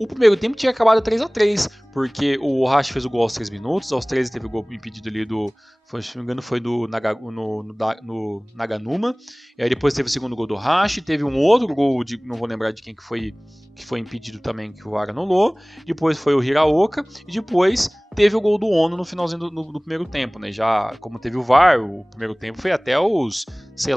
o primeiro tempo tinha acabado 3 a 3 porque o Hash fez o gol aos 3 minutos, aos 13 teve o gol impedido ali do. Foi, se não me engano, foi do Naga, no, no, no Naganuma. E aí depois teve o segundo gol do Hash, teve um outro gol, de, não vou lembrar de quem que foi, que foi impedido também, que o VAR anulou. Depois foi o Hiraoka. E depois teve o gol do Ono no finalzinho do, no- do primeiro tempo, né? Já, como teve o VAR, o primeiro tempo foi até os, sei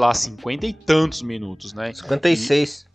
lá, 50 e tantos minutos, né? 56. E,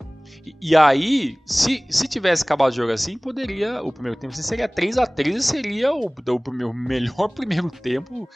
e aí, se, se tivesse acabado o jogo assim, poderia. O primeiro tempo assim, seria 3 a 3 e seria o, o primeiro- melhor primeiro tempo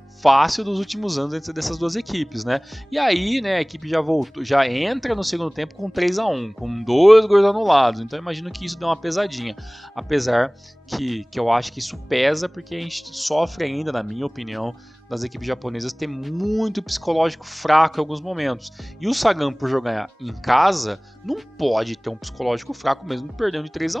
fácil dos últimos anos entre dessas duas equipes, né? E aí, né, a equipe já voltou, já entra no segundo tempo com 3 a 1 com dois gols anulados. Então imagino que isso deu uma pesadinha. Apesar que, que eu acho que isso pesa, porque a gente sofre ainda, na minha opinião, das equipes japonesas ter muito psicológico fraco em alguns momentos. E o Sagan, por jogar em casa, não pode ter um psicológico fraco mesmo perdendo de 3 a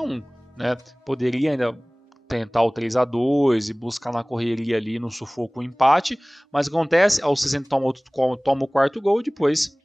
1 né? Poderia ainda tentar o 3 a 2 e buscar na correria ali no sufoco o empate, mas acontece, aos 60 toma, outro- toma o quarto gol, depois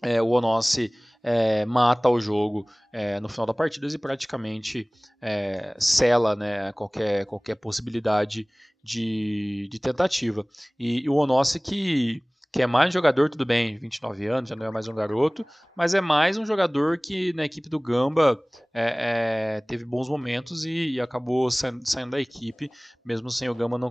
é, o Onossi é, mata o jogo é, no final da partida e praticamente é, sela né, qualquer, qualquer possibilidade de, de tentativa. E, e o Onossi que, que é mais um jogador, tudo bem, 29 anos, já não é mais um garoto, mas é mais um jogador que na equipe do Gamba é, é, teve bons momentos e, e acabou saindo, saindo da equipe, mesmo sem o Gamba não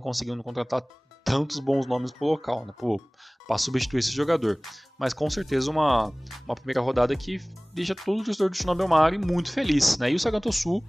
conseguindo contratar tantos bons nomes pro local, né? para substituir esse jogador. Mas com certeza uma, uma primeira rodada que deixa todo o torcedor do Shinobi Omari muito feliz, né? E o Saganto Sul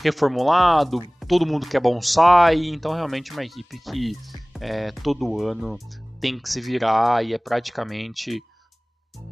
reformulado, todo mundo quer bonsai, então realmente uma equipe que é, todo ano tem que se virar e é praticamente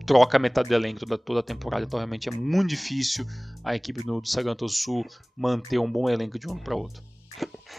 troca metade do elenco toda, toda a temporada, então realmente é muito difícil a equipe do, do Saganto Sul manter um bom elenco de um ano para outro.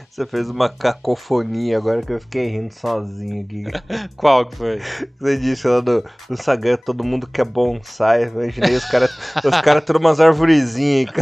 Você fez uma cacofonia agora que eu fiquei rindo sozinho aqui. Qual que foi? Você disse lá do, do Sagan, todo mundo quer bonsai. Eu imaginei os caras os cara tudo umas arvorezinhas.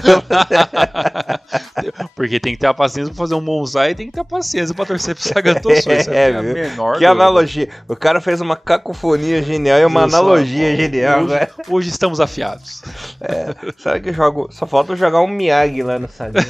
Porque tem que ter a paciência pra fazer um bonsai e tem que ter a paciência pra torcer pro Sagan Tossou. É, é, a menor Que analogia. O cara fez uma cacofonia genial e uma analogia genial. Hoje, hoje, estamos afiados. É, sabe que jogo, só falta jogar um Miyagi lá no Sagan.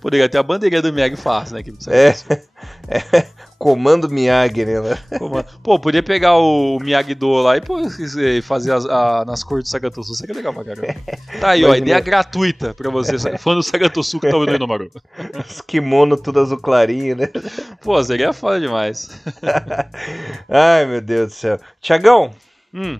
Poderia ter a bandeirinha do Miyagi fácil, né? É, é, comando Miyagi, né? Pô, podia pegar o Miyagi-Do lá e pô, fazer as, a, nas cores do Sagatosu, seria legal pra caramba. Tá aí, ó, ideia gratuita pra você, fã do Sagatosu que tá ouvindo no Maru. Os kimono tudo azul clarinho, né? Pô, seria foda demais. Ai, meu Deus do céu. Tiagão, hum.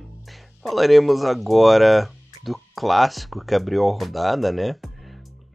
falaremos agora do clássico que abriu a rodada, né?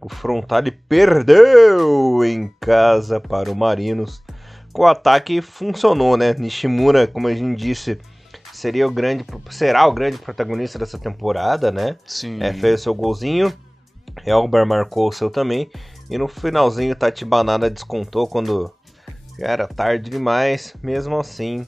O Frontale perdeu em casa para o Marinos. O ataque funcionou, né? Nishimura, como a gente disse, seria o grande, será o grande protagonista dessa temporada, né? Sim. É, fez seu golzinho. Elber marcou o seu também. E no finalzinho, Tati Banana descontou quando era tarde demais. Mesmo assim,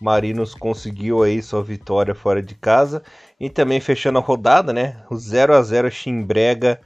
Marinos conseguiu aí sua vitória fora de casa. E também fechando a rodada, né? O 0 a 0 Chimbrega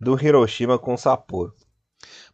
do Hiroshima com Sapporo.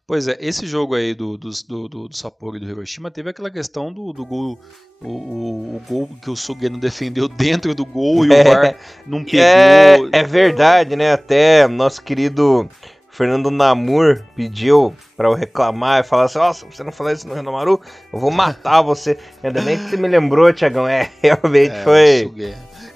Pois é, esse jogo aí do, do, do, do Sapporo e do Hiroshima teve aquela questão do, do gol, o, o, o gol que o Sugeno defendeu dentro do gol e o VAR é, não pegou. É, é verdade, né? Até nosso querido Fernando Namur pediu para eu reclamar e falar assim: Nossa, você não falou isso no Renomaru? Eu vou matar você. Ainda bem que você me lembrou, Tiagão. É, realmente é, foi.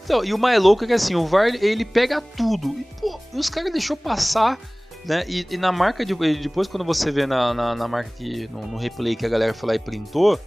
Então, e o mais louco é que assim, o VAR ele pega tudo. E, pô, os caras deixou passar, né? E, e, na marca de. Depois, quando você vê na, na, na marca que. No, no, replay que a galera foi lá e printou.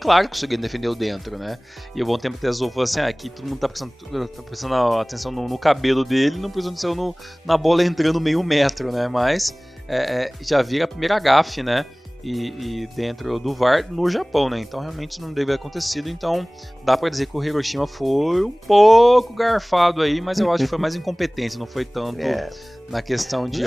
Claro que o Sugeno defendeu dentro, né? E o Bom Tempo Tesouro falou assim: ah, aqui todo mundo tá prestando, tá prestando atenção no, no, cabelo dele, não prestando atenção no, na bola entrando meio metro, né? Mas é, é, já vira a primeira gafe, né? E, e, dentro do VAR no Japão, né? Então realmente isso não deve ter acontecido. Então dá para dizer que o Hiroshima foi um pouco garfado aí, mas eu acho que foi mais incompetência, não foi tanto é. na questão de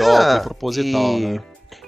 óbvio proposital, e... né?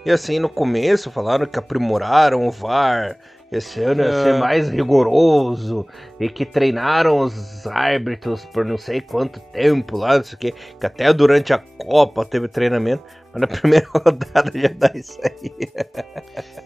E assim, no começo falaram que aprimoraram o VAR, esse ano ia ser é. mais rigoroso e que treinaram os árbitros por não sei quanto tempo lá, não sei o que, que até durante a Copa teve treinamento. Mas na primeira rodada já dá isso aí.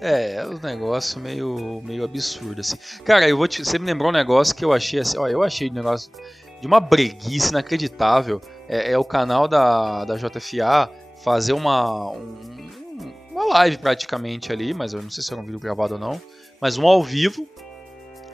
É, é um negócio meio, meio absurdo, assim. Cara, eu vou te. Você me lembrou um negócio que eu achei assim. Ó, eu achei um negócio de uma breguice inacreditável. É, é o canal da, da JFA fazer uma. Um, uma live praticamente ali, mas eu não sei se era um vídeo gravado ou não. Mas um ao vivo.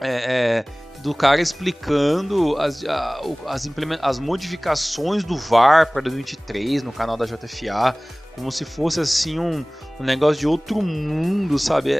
É, é, do cara explicando as, a, as, as modificações do VAR para 2023 no canal da JFA, como se fosse assim um, um negócio de outro mundo, sabe? É,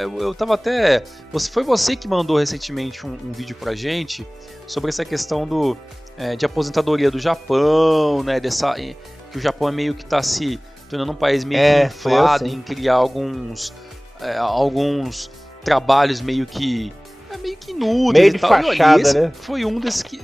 é, eu, eu tava até. Você, foi você que mandou recentemente um, um vídeo pra gente sobre essa questão do, é, de aposentadoria do Japão, né? Dessa, que o Japão é meio que tá se tornando um país meio é, inflado em criar alguns. É, alguns trabalhos meio que. É, meio que inúteis meio de fachada, né? Foi um desses que.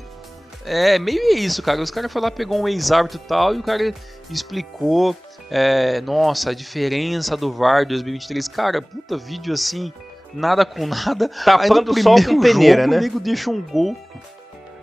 É, meio isso, cara. Os caras foram lá, pegou um ex-árbitro e tal, e o cara explicou é, nossa, a diferença do VAR 2023. Cara, puta vídeo assim, nada com nada. Tapando o sol com peneira, jogo, né? O nego deixa um gol.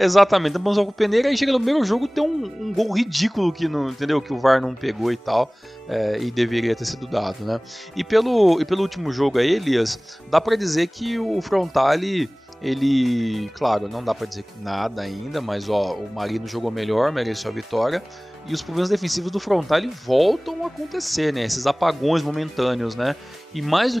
Exatamente, o sol com peneira. Aí chega no primeiro jogo tem um, um, gol ridículo que não, entendeu? Que o VAR não pegou e tal. É, e deveria ter sido dado, né? E pelo, e pelo último jogo aí, Elias, dá para dizer que o Frontale ele, claro, não dá para dizer nada ainda, mas ó, o Marino jogou melhor, mereceu a vitória e os problemas defensivos do frontal voltam a acontecer, né? Esses apagões momentâneos, né? E mais do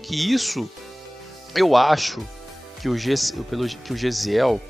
que isso, eu acho que o, G, que o Gesiel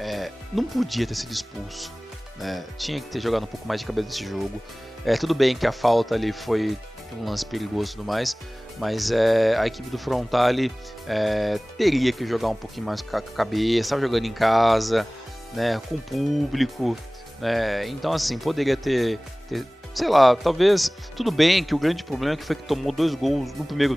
é, não podia ter sido expulso. Né? Tinha que ter jogado um pouco mais de cabeça desse jogo. É, tudo bem que a falta ali foi um lance perigoso e tudo mais. Mas é, a equipe do Frontale é, teria que jogar um pouquinho mais com a cabeça, estava jogando em casa, né, com público. Né, então, assim, poderia ter, ter, sei lá, talvez. Tudo bem que o grande problema é que foi que tomou dois gols no primeiro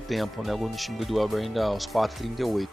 tempo, né, o gol no time do Elber ainda aos 4,38.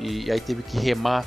E, e aí teve que remar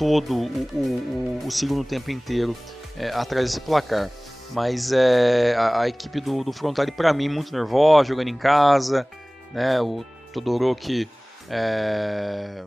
todo o, o, o, segundo tempo inteiro é, atrás desse placar. Mas é, a, a equipe do, do Frontale, para mim, muito nervosa, jogando em casa. Né? O Todoroki é,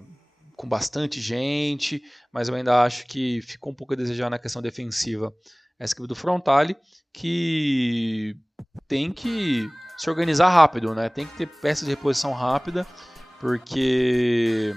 com bastante gente, mas eu ainda acho que ficou um pouco a desejar na questão defensiva. Essa equipe do Frontale, que tem que se organizar rápido, né? Tem que ter peças de reposição rápida, porque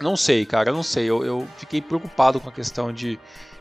não sei, cara, não sei. Eu, eu fiquei preocupado com a questão de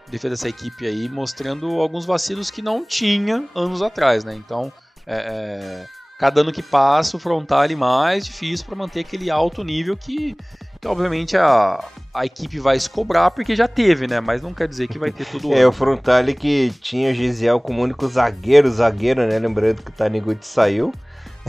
defesa dessa equipe aí, mostrando alguns vacilos que não tinha anos atrás, né? Então, é, é, cada ano que passa, o Frontale é mais difícil para manter aquele alto nível que, que obviamente, a, a equipe vai se cobrar porque já teve, né? Mas não quer dizer que vai ter tudo. é, o Frontale que tinha o Gisiel como único zagueiro, zagueiro, né? Lembrando que o Taniguchi saiu.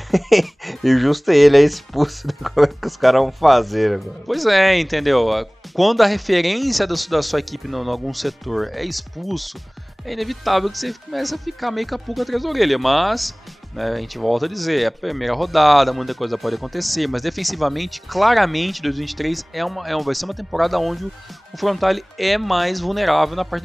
e justo ele é expulso, né? como é que os caras vão fazer agora? Pois é, entendeu? Quando a referência da sua equipe em algum setor é expulso, é inevitável que você comece a ficar meio com a pulga atrás da orelha, mas né, a gente volta a dizer, é a primeira rodada, muita coisa pode acontecer, mas defensivamente, claramente, 2023 é uma, é uma, vai ser uma temporada onde o, o Frontale é mais vulnerável na parte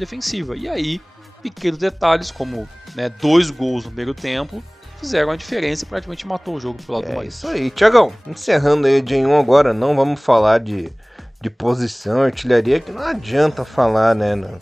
defensiva. E aí, pequenos detalhes, como né, dois gols no primeiro tempo, fizeram a diferença e praticamente matou o jogo pro lado é do É isso aí. Tiagão, encerrando aí o Gen 1 agora, não vamos falar de, de posição, artilharia, que não adianta falar, né? Não.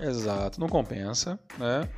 Exato, não compensa, né?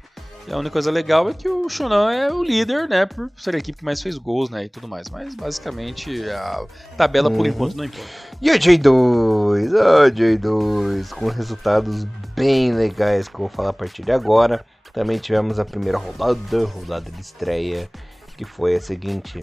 E a única coisa legal é que o Shonan é o líder, né? Por ser a equipe que mais fez gols, né? E tudo mais. Mas basicamente a tabela uhum. por enquanto não importa. E a J2, a J2, com resultados bem legais que eu vou falar a partir de agora. Também tivemos a primeira rodada, rodada de estreia, que foi a seguinte.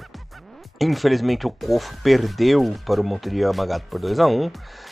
Infelizmente o Kofo perdeu para o Monterio Yamagata por 2 a 1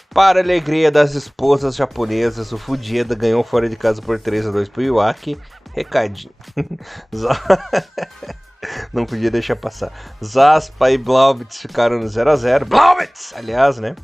Para a alegria das esposas japonesas, o Fudieda ganhou fora de casa por 3 a 2 para o Iwaki. Recadinho. Não podia deixar passar. Zaspa e Blaubitz ficaram no 0 a 0 Blaubitz, aliás, né?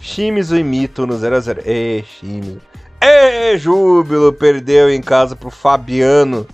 Shimizu e Mito no 0 a 0 Ê, Shimizu. E Júbilo perdeu em casa pro Fabiano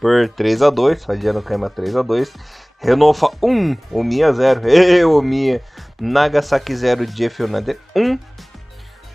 por 3 a 2 Fabiano Caima 3 a 2 Renofa 1, Omiya 0. E Omiya. Nagasaki 0, Jeff Onader 1.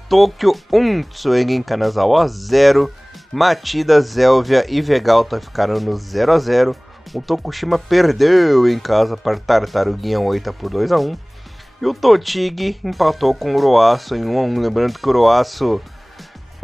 Tokyo 1, Tsuegen Kanazawa 0. Matida, Zelvia e Vegalta ficaram no 0 a 0 O Tokushima perdeu em casa para Tartaruguinha 8 por 2 a 1 E o Totig empatou com o Uroaço em 1 a 1 Lembrando que o Uroaço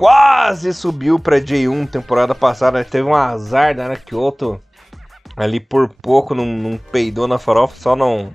quase subiu para J1 temporada passada, teve um azar da né, Kyoto ali por pouco não, não peidou na farofa, só não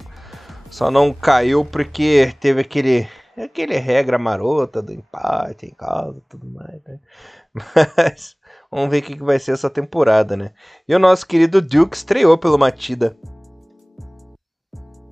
só não caiu porque teve aquele aquele regra marota do empate em casa, tudo mais, né? Mas vamos ver o que vai ser essa temporada, né? E o nosso querido Duke estreou pelo Matida.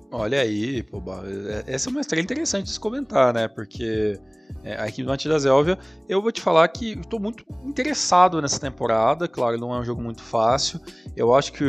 Olha aí, pô, é, essa é uma estreia interessante de se comentar, né? Porque é, a equipe do Matilda Zélvia, eu vou te falar que estou muito interessado nessa temporada. Claro, não é um jogo muito fácil. Eu acho que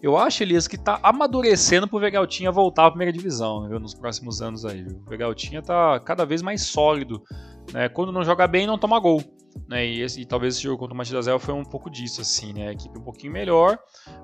eu acho, Elias, que está amadurecendo pro Vegaltinha voltar à primeira divisão viu, nos próximos anos aí. Viu? O Vegaltinha está cada vez mais sólido. Né? Quando não joga bem, não toma gol. Né? E, esse, e, talvez esse jogo contra o Matilda Zélvia foi um pouco disso, assim, né? A equipe um pouquinho melhor,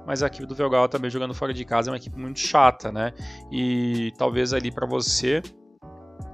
mas a equipe do Velgal também jogando fora de casa é uma equipe muito chata, né? E talvez ali para você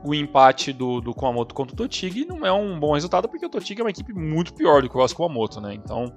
o empate do, do Kumamoto contra o Totig não é um bom resultado, porque o Totig é uma equipe muito pior do que o Oscar Kumamoto, né? Então,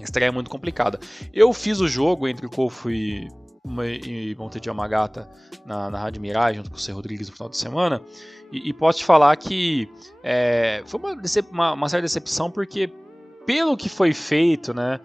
estreia é muito complicada. Eu fiz o jogo entre o Kofu e, e Monte de Yamagata na, na Rádio Mirai, junto com o C. Rodrigues no final de semana, e, e posso te falar que é, foi uma, uma, uma certa decepção, porque pelo que foi feito, né?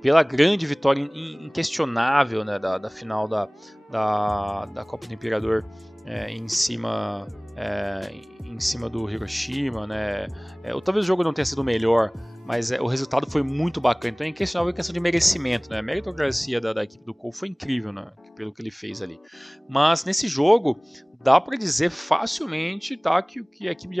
pela grande vitória inquestionável né, da, da final da, da, da Copa do Imperador é, em cima é, em cima do Hiroshima, né? É, ou talvez o jogo não tenha sido melhor, mas é, o resultado foi muito bacana. Então é inquestionável a questão de merecimento, né? A meritocracia da, da equipe do Cole foi incrível, né? Pelo que ele fez ali. Mas nesse jogo dá para dizer facilmente, tá, que, que a equipe de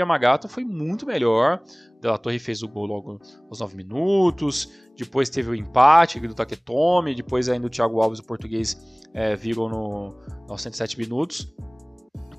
Yamagata foi muito melhor. Della Torre fez o gol logo aos 9 minutos. Depois teve o empate do Taketomi. Depois ainda o Thiago Alves, o português, é, virou no, aos 107 minutos.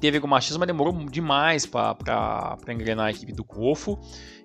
Teve algum machismo, mas demorou demais para engrenar a equipe do Cofo.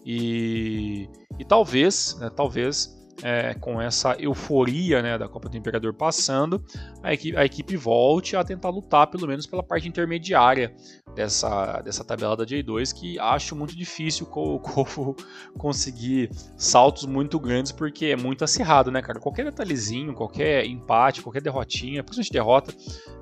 E, e talvez, né, talvez é, com essa euforia né, da Copa do Imperador passando, a equipe, a equipe volte a tentar lutar pelo menos pela parte intermediária dessa, dessa tabela da J2, que acho muito difícil o Kofu conseguir saltos muito grandes, porque é muito acirrado, né, cara? Qualquer detalhezinho, qualquer empate, qualquer derrotinha, principalmente derrota,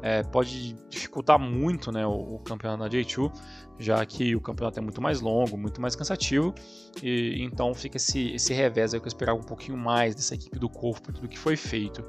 é, pode dificultar muito né, o, o campeonato da J2 já que o campeonato é muito mais longo, muito mais cansativo, e então fica esse, esse revés aí que eu esperava um pouquinho mais dessa equipe do Corvo por tudo que foi feito.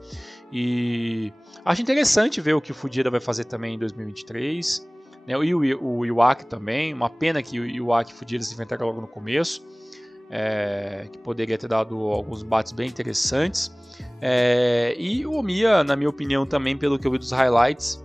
E acho interessante ver o que o Fudida vai fazer também em 2023, né, e o, o Iwaki também, uma pena que o Iwaki o Fudida se logo no começo, é, que poderia ter dado alguns bates bem interessantes, é, e o Omiya, na minha opinião também, pelo que eu vi dos highlights,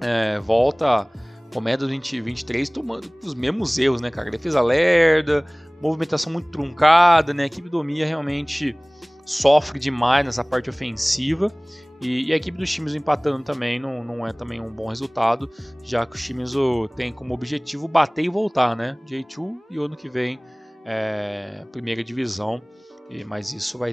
é, volta Comédia 2023 tomando os mesmos erros, né, cara? Defesa lerda, movimentação muito truncada, né? A equipe do Mia realmente sofre demais nessa parte ofensiva. E, e, a equipe dos times empatando também não, não é também um bom resultado, já que os times tem como objetivo bater e voltar, né? J2 e ano que vem é, primeira divisão. E, mas isso vai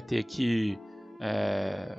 ter que é,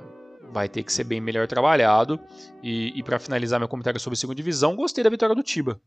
vai ter que ser bem melhor trabalhado. E, e para finalizar meu comentário sobre a segunda divisão, gostei da vitória do Tiba.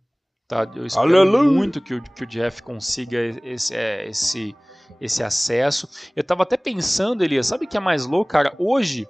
Tá? Eu espero Aleluia. muito que o, que o Jeff consiga esse, é, esse, esse acesso. Eu estava até pensando, Elias, sabe o que é mais louco, cara? Hoje,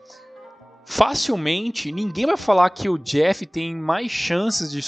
facilmente, ninguém vai falar que o Jeff tem mais chances de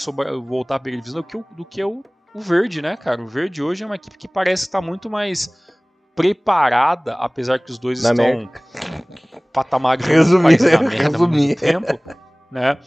voltar para a divisão do que, o, do que o, o Verde, né, cara? O Verde hoje é uma equipe que parece estar muito mais preparada, apesar que os dois Na estão patamares resumir, resumir. tempo, né?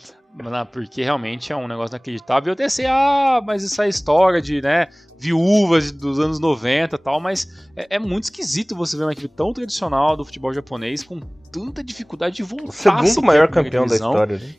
Porque realmente é um negócio inacreditável. Eu até sei, ah, mas essa história de né, viúvas dos anos 90 e tal, mas é, é, muito esquisito você ver uma equipe tão tradicional do futebol japonês com tanta dificuldade de voltar. O segundo maior campeão da história, né?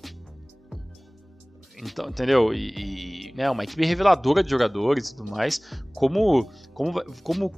Então, entendeu? E, e né, uma equipe reveladora de jogadores e tudo mais. Como, como, como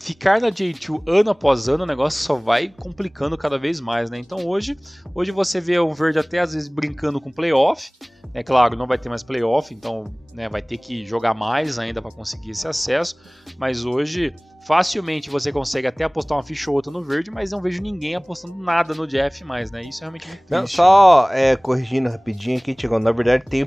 ficar na J2 ano após ano, o negócio só vai complicando cada vez mais, né? Então hoje, hoje você vê o Verde até às vezes brincando com playoff. É claro, não vai ter mais playoff, então né, vai ter que jogar mais ainda para conseguir esse acesso. Mas hoje, facilmente você consegue até apostar uma ficha ou outra no Verde, mas não vejo ninguém apostando nada no Jeff mais, né? Isso é realmente muito não, Só é, corrigindo rapidinho aqui, Tiago, na verdade tem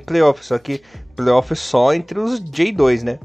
playoff, só que playoff só entre os J2, né?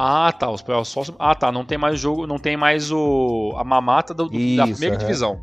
Ah, tá. Os playoffs só. Ah, tá. Não tem mais o jogo, não tem mais o a mamata do, isso, da primeira é. divisão.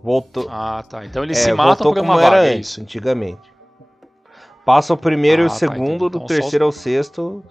Voltou. Ah, tá. Então eles é, se matam por uma vaga, era é isso. antigamente. Passa o primeiro ah, e o tá, segundo, tá, do então, terceiro ao sexto,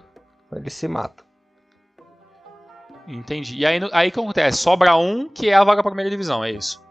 eles se matam. Entendi. E aí, aí que acontece? Sobra um que é a vaga para primeira divisão, é isso?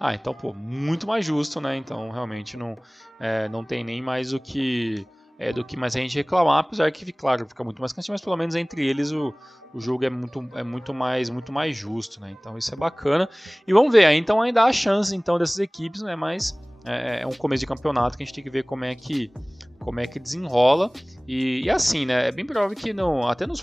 Ah, então, pô, muito mais justo, né? Então, realmente, não, é, não tem nem mais o que é, do que mais a gente reclamar, apesar que, claro, fica muito mais cansativo, mas pelo menos entre eles o, o jogo é muito, é muito mais muito mais justo, né? Então isso é bacana. E vamos ver, então ainda há chance então dessas equipes, né? Mas é, é um começo de campeonato que a gente tem que ver como é que como é que desenrola. E, e assim, né? É bem provável que no, até nos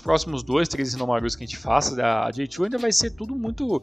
próximos dois, três Inomarus que a gente faça da J2 ainda vai ser tudo muito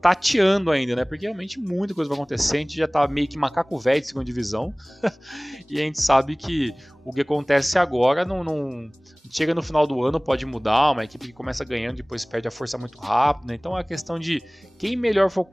tateando ainda, né? Porque realmente muita coisa vai acontecer. A gente já tá meio que macaco velho de segunda divisão. e a gente sabe que o que acontece agora não, não, chega no final do ano, pode mudar. Uma equipe que começa ganhando, depois perde a força muito rápido. Né? Então é a questão de quem melhor for,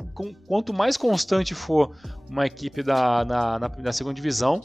quanto mais constante for uma equipe da, na, na, na segunda divisão,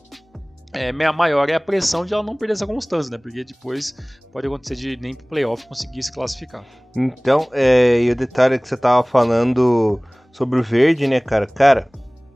é, maior é a pressão de ela não perder essa constância, né? Porque depois pode acontecer de nem pro playoff conseguir se classificar. Então, é, e o detalhe que você tava falando sobre o verde, né, cara? Cara,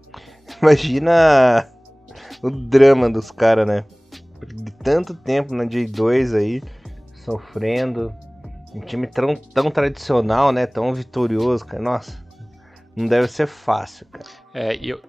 imagina o drama dos caras, né? De tanto tempo na J2 aí, sofrendo. Um time tão, tão tradicional, né? Tão vitorioso, cara. Nossa, não deve ser fácil, cara. É, e eu,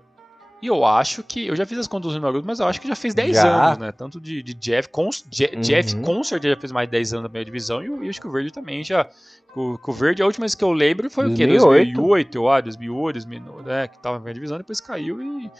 E eu acho que. Eu já fiz as contas do Naruto, mas eu acho que já fez 10 já. anos, né? Tanto de, de Jeff. Com, Je, uhum. Jeff com certeza já fez mais de 10 anos na primeira divisão. E, eu, e acho que o Verde também já. O, o Verde, a última vez que eu lembro foi 2008. o quê? 2008, eu acho, 2008, 2009, né? Que tava na primeira divisão, depois caiu e,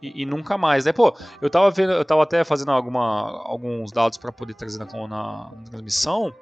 e, e, nunca mais. Né? Pô, eu tava vendo, eu tava até fazendo alguma, alguns dados para poder trazer na, na, na, transmissão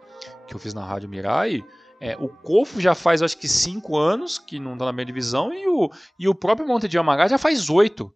que eu fiz na Rádio Mirai. É, o Kofo já faz acho que 5 anos que não tá na minha divisão e o, e o próprio Monte de Yamagá já faz 8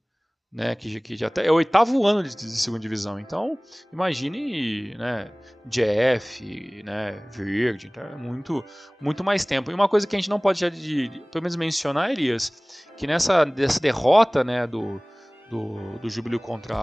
né, que, que já é o oitavo ano de, de, segunda divisão. Então, imagine, né, Jeff, né, Verde, então é muito, muito mais tempo. E uma coisa que a gente não pode já de, de, pelo menos mencionar, Elias, que nessa dessa derrota, né, do, do, do Júbilo contra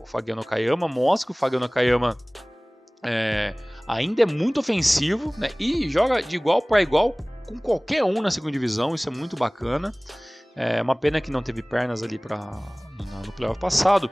o Fagiano Kayama, mostra que o Fagiano Kayama é, ainda é muito ofensivo, né, e joga de igual para igual com qualquer um na segunda divisão, isso é muito bacana. É uma pena que não teve pernas ali para no, no playoff passado.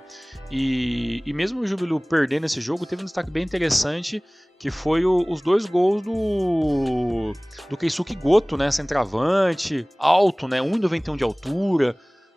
E, e mesmo o Júbilo perdendo esse jogo, teve um destaque bem interessante que foi o, os dois gols do do Keisuke Goto, né, centroavante, alto, né, 1,91 de altura,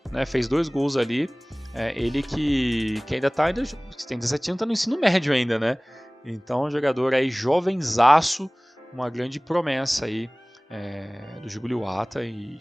né, fez dois gols ali. É, ele que, que ainda está ainda tem 17 anos, tá no ensino médio ainda, né? Então, um jogador aí jovenzaço, uma grande promessa aí é, do Júbilo Ata e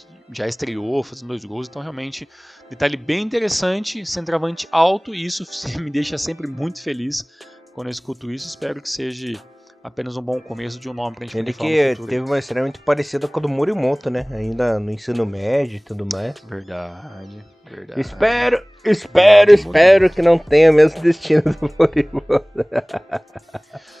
já estreou fazendo dois gols, então realmente detalhe bem interessante, centroavante alto e isso me deixa sempre muito feliz quando eu escuto isso. Espero que seja apenas um bom começo de um nome pra gente Ele que teve uma estreia muito parecida com a do Morimoto, né? Ainda no ensino médio e tudo mais. Verdade, verdade. Espero, espero, espero que não tenha o mesmo destino do Morimoto.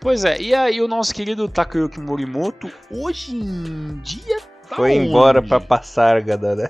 Pois é, e aí o nosso querido Takayuki Morimoto, hoje em dia tá Foi onde? embora pra passar, né?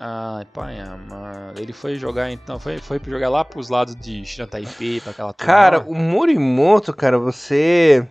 Ai, pai, mano. Ele foi jogar então, foi, foi jogar lá pros lados de China Taipei, pra aquela Cara, o Morimoto, cara, você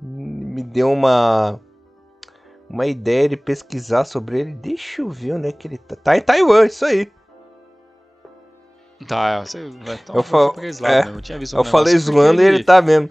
me deu uma uma ideia de pesquisar sobre ele. Deixa eu ver onde é que ele tá. Tá em Taiwan, isso aí. Tá, você vai eu, fal... é, eu tinha visto um Eu falei zoando e ele tá mesmo.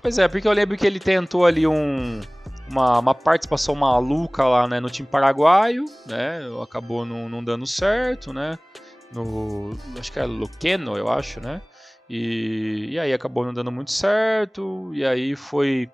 Pois é, porque eu lembro que ele tentou ali um, uma, uma participação maluca lá né, no time paraguaio, né? Acabou não, não dando certo, né? No. Acho que é Luqueno, eu acho, né? E, e aí acabou não dando muito certo. E aí foi.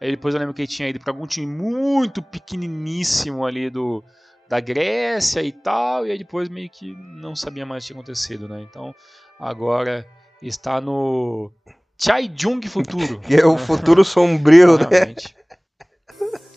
Aí depois eu lembro que ele tinha ido para algum time muito pequeniníssimo ali do, da Grécia e tal, e aí depois meio que não sabia mais o que tinha acontecido, né? Então agora está no Chaijung Futuro. que é o futuro sombrio, né?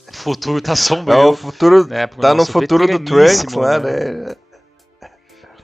O futuro tá sombrio. É, o futuro né? tá no futuro do Trunks lá, né? né?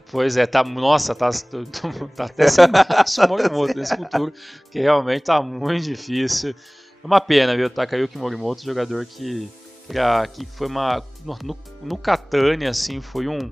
Pois é, tá, nossa, tá, tá até sem braço Morimoto nesse futuro, que realmente tá muito difícil. É uma pena, viu? Takayuki Morimoto, jogador que pra, que foi uma no, no Catania assim foi um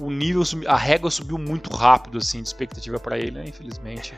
o nível a régua subiu muito rápido assim de expectativa para ele né? infelizmente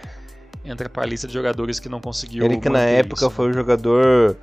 entra para a lista de jogadores que não conseguiu ele que na época isso, né? foi né? o jogador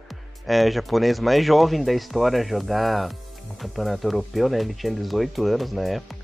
é, japonês mais jovem da história a jogar no campeonato europeu né ele tinha 18 anos na época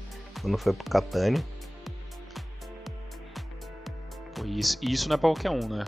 quando foi pro Catania isso, isso não é pra qualquer um, né?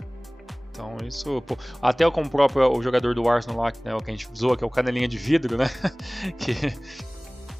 Então isso, pô, até como o próprio o jogador do Arsenal lá, né, o que a gente zoa, que é o canelinha de vidro, né? que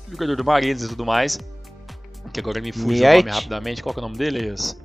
jogador do Marines e tudo mais. Que agora me fugiu o nome rapidamente. Qual que é o nome dele? Esse?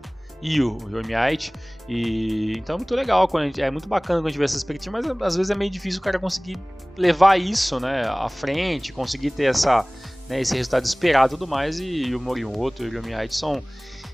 Io, o Jomiite. E então é muito legal, quando gente, é muito bacana quando a gente vê essa perspectiva, mas às vezes é meio difícil o cara conseguir levar isso, né, à frente, conseguir ter essa, né, esse resultado esperado e tudo mais. E, e o Morimoto e o Jomiite são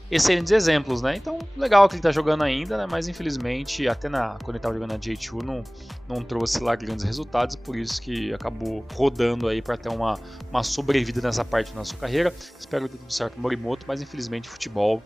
excelentes exemplos, né? Então, legal que ele tá jogando ainda, né? Mas infelizmente, até na, quando ele tava jogando na J2, não, não trouxe lá grandes resultados, por isso que acabou rodando aí para ter uma, uma sobrevida nessa parte da sua carreira. Espero que dê tudo certo no Morimoto, mas infelizmente o futebol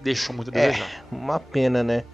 deixou muito a é, desejar. É, uma pena, né?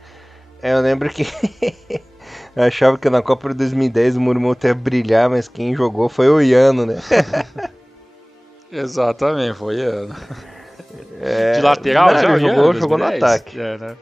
É, eu lembro que eu achava que na Copa de 2010 o Morimoto ia brilhar, mas quem jogou foi o Iano, né? Exatamente, foi o Iano. É, de lateral não, já? Jogou, jogou no ataque. É, né?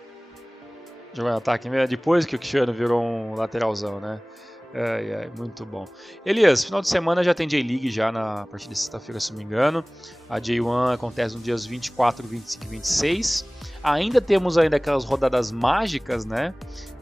Jogou no ataque mesmo, depois que o Cristiano virou um lateralzão, né? Ai, ai, muito bom. Elias, final de semana já tem J-League já na partir de sexta-feira, se não me engano. A J1 acontece nos dias 24, 25 e 26. Ainda temos ainda aquelas rodadas mágicas, né?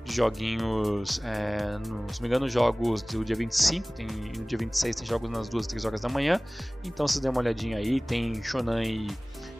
De joguinhos, é, no, se não me engano, jogos do dia 25, tem, no dia 26 tem jogos nas 2, 3 horas da manhã. Então vocês dêem uma olhadinha aí, tem Shonan e,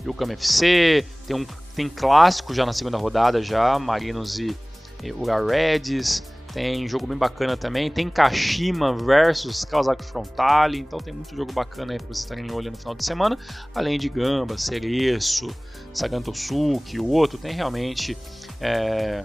o KMFC, tem, um, tem clássico já na segunda rodada já, Marinos e, e Ura Reds. Tem jogo bem bacana também. Tem Kashima versus Kawasaki Frontale. Então tem muito jogo bacana aí para vocês estarem olhando no final de semana. Além de Gamba, Cereço, Sagantosuke, o outro. Tem realmente é,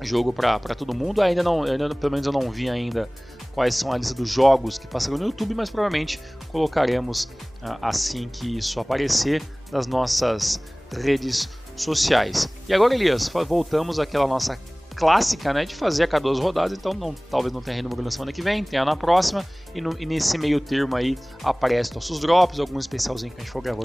jogo para todo mundo. Ainda não, ainda, pelo menos eu não vi ainda quais são a lista dos jogos que passaram no YouTube, mas provavelmente colocaremos ah, assim que isso aparecer nas nossas redes sociais. E agora, Elias, voltamos àquela nossa clássica, né, de fazer a cada duas rodadas, então não, talvez não tenha renúmero na semana que vem, tenha na próxima, e, no, e, nesse meio termo aí aparece nossos drops, algum especialzinho que a gente for gravando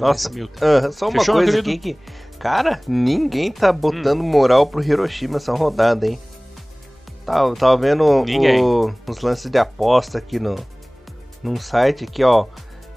Nossa, nesse meio termo. Uh, só uma Fechou, coisa aqui que, cara, ninguém tá botando hum. moral pro Hiroshima essa rodada, hein? Tava, tava vendo o, os lances de aposta aqui no num site aqui, ó.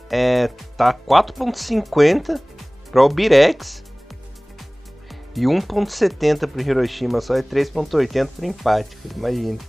É, tá 4.50 para o Birex e 1.70 pro Hiroshima, só é 3.80 pro empate, imagina.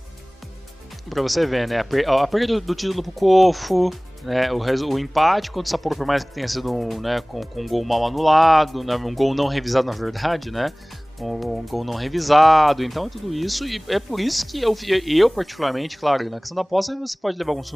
Pra você ver, né? A, perda do, do, título pro Kofo, né? O, o empate contra o Sapporo, por mais que tenha sido um, né, com, com um gol mal anulado, né? um gol não revisado na verdade, né? Um, um, gol não revisado, então é tudo isso, e é por isso que eu, eu particularmente, claro, na questão da aposta você pode levar algumas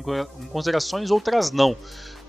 considerações, outras não.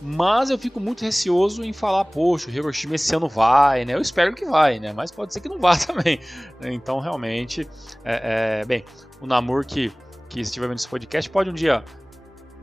Mas eu fico muito receoso em falar, poxa, o Hiroshima esse ano vai, né? Eu espero que vai, né? Mas pode ser que não vá também. Então, realmente, é, é, bem, o Namor que, que estiver vendo esse podcast pode um dia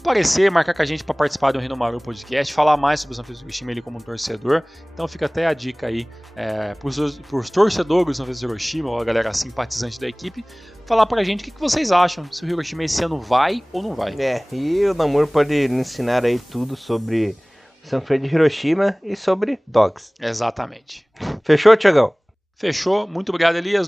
aparecer, marcar com a gente para participar do Rinomaru Podcast, falar mais sobre o São Francisco Hiroshima ele como um torcedor. Então fica até a dica aí é, para os torcedores do São Francisco Hiroshima, ou a galera simpatizante da equipe, falar pra gente o que, que, vocês acham, se o Hiroshima esse ano vai ou não vai. É, e o Namor pode ensinar aí tudo sobre São Francisco de Hiroshima e sobre dogs. Exatamente. Fechou, Tiagão? Fechou. Muito obrigado, Elias.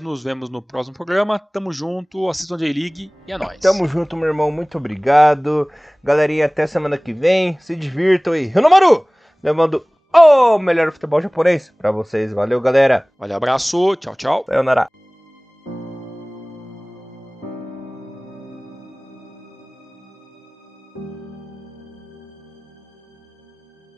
Nos vemos no próximo programa. Tamo junto. Assistam a J-League e é nóis. Tamo junto, meu irmão. Muito obrigado. Galerinha, até semana que vem. Se divirtam aí. Renomaru! Levando o melhor futebol japonês pra vocês. Valeu, galera. Valeu, abraço. Tchau, tchau. Sayonara.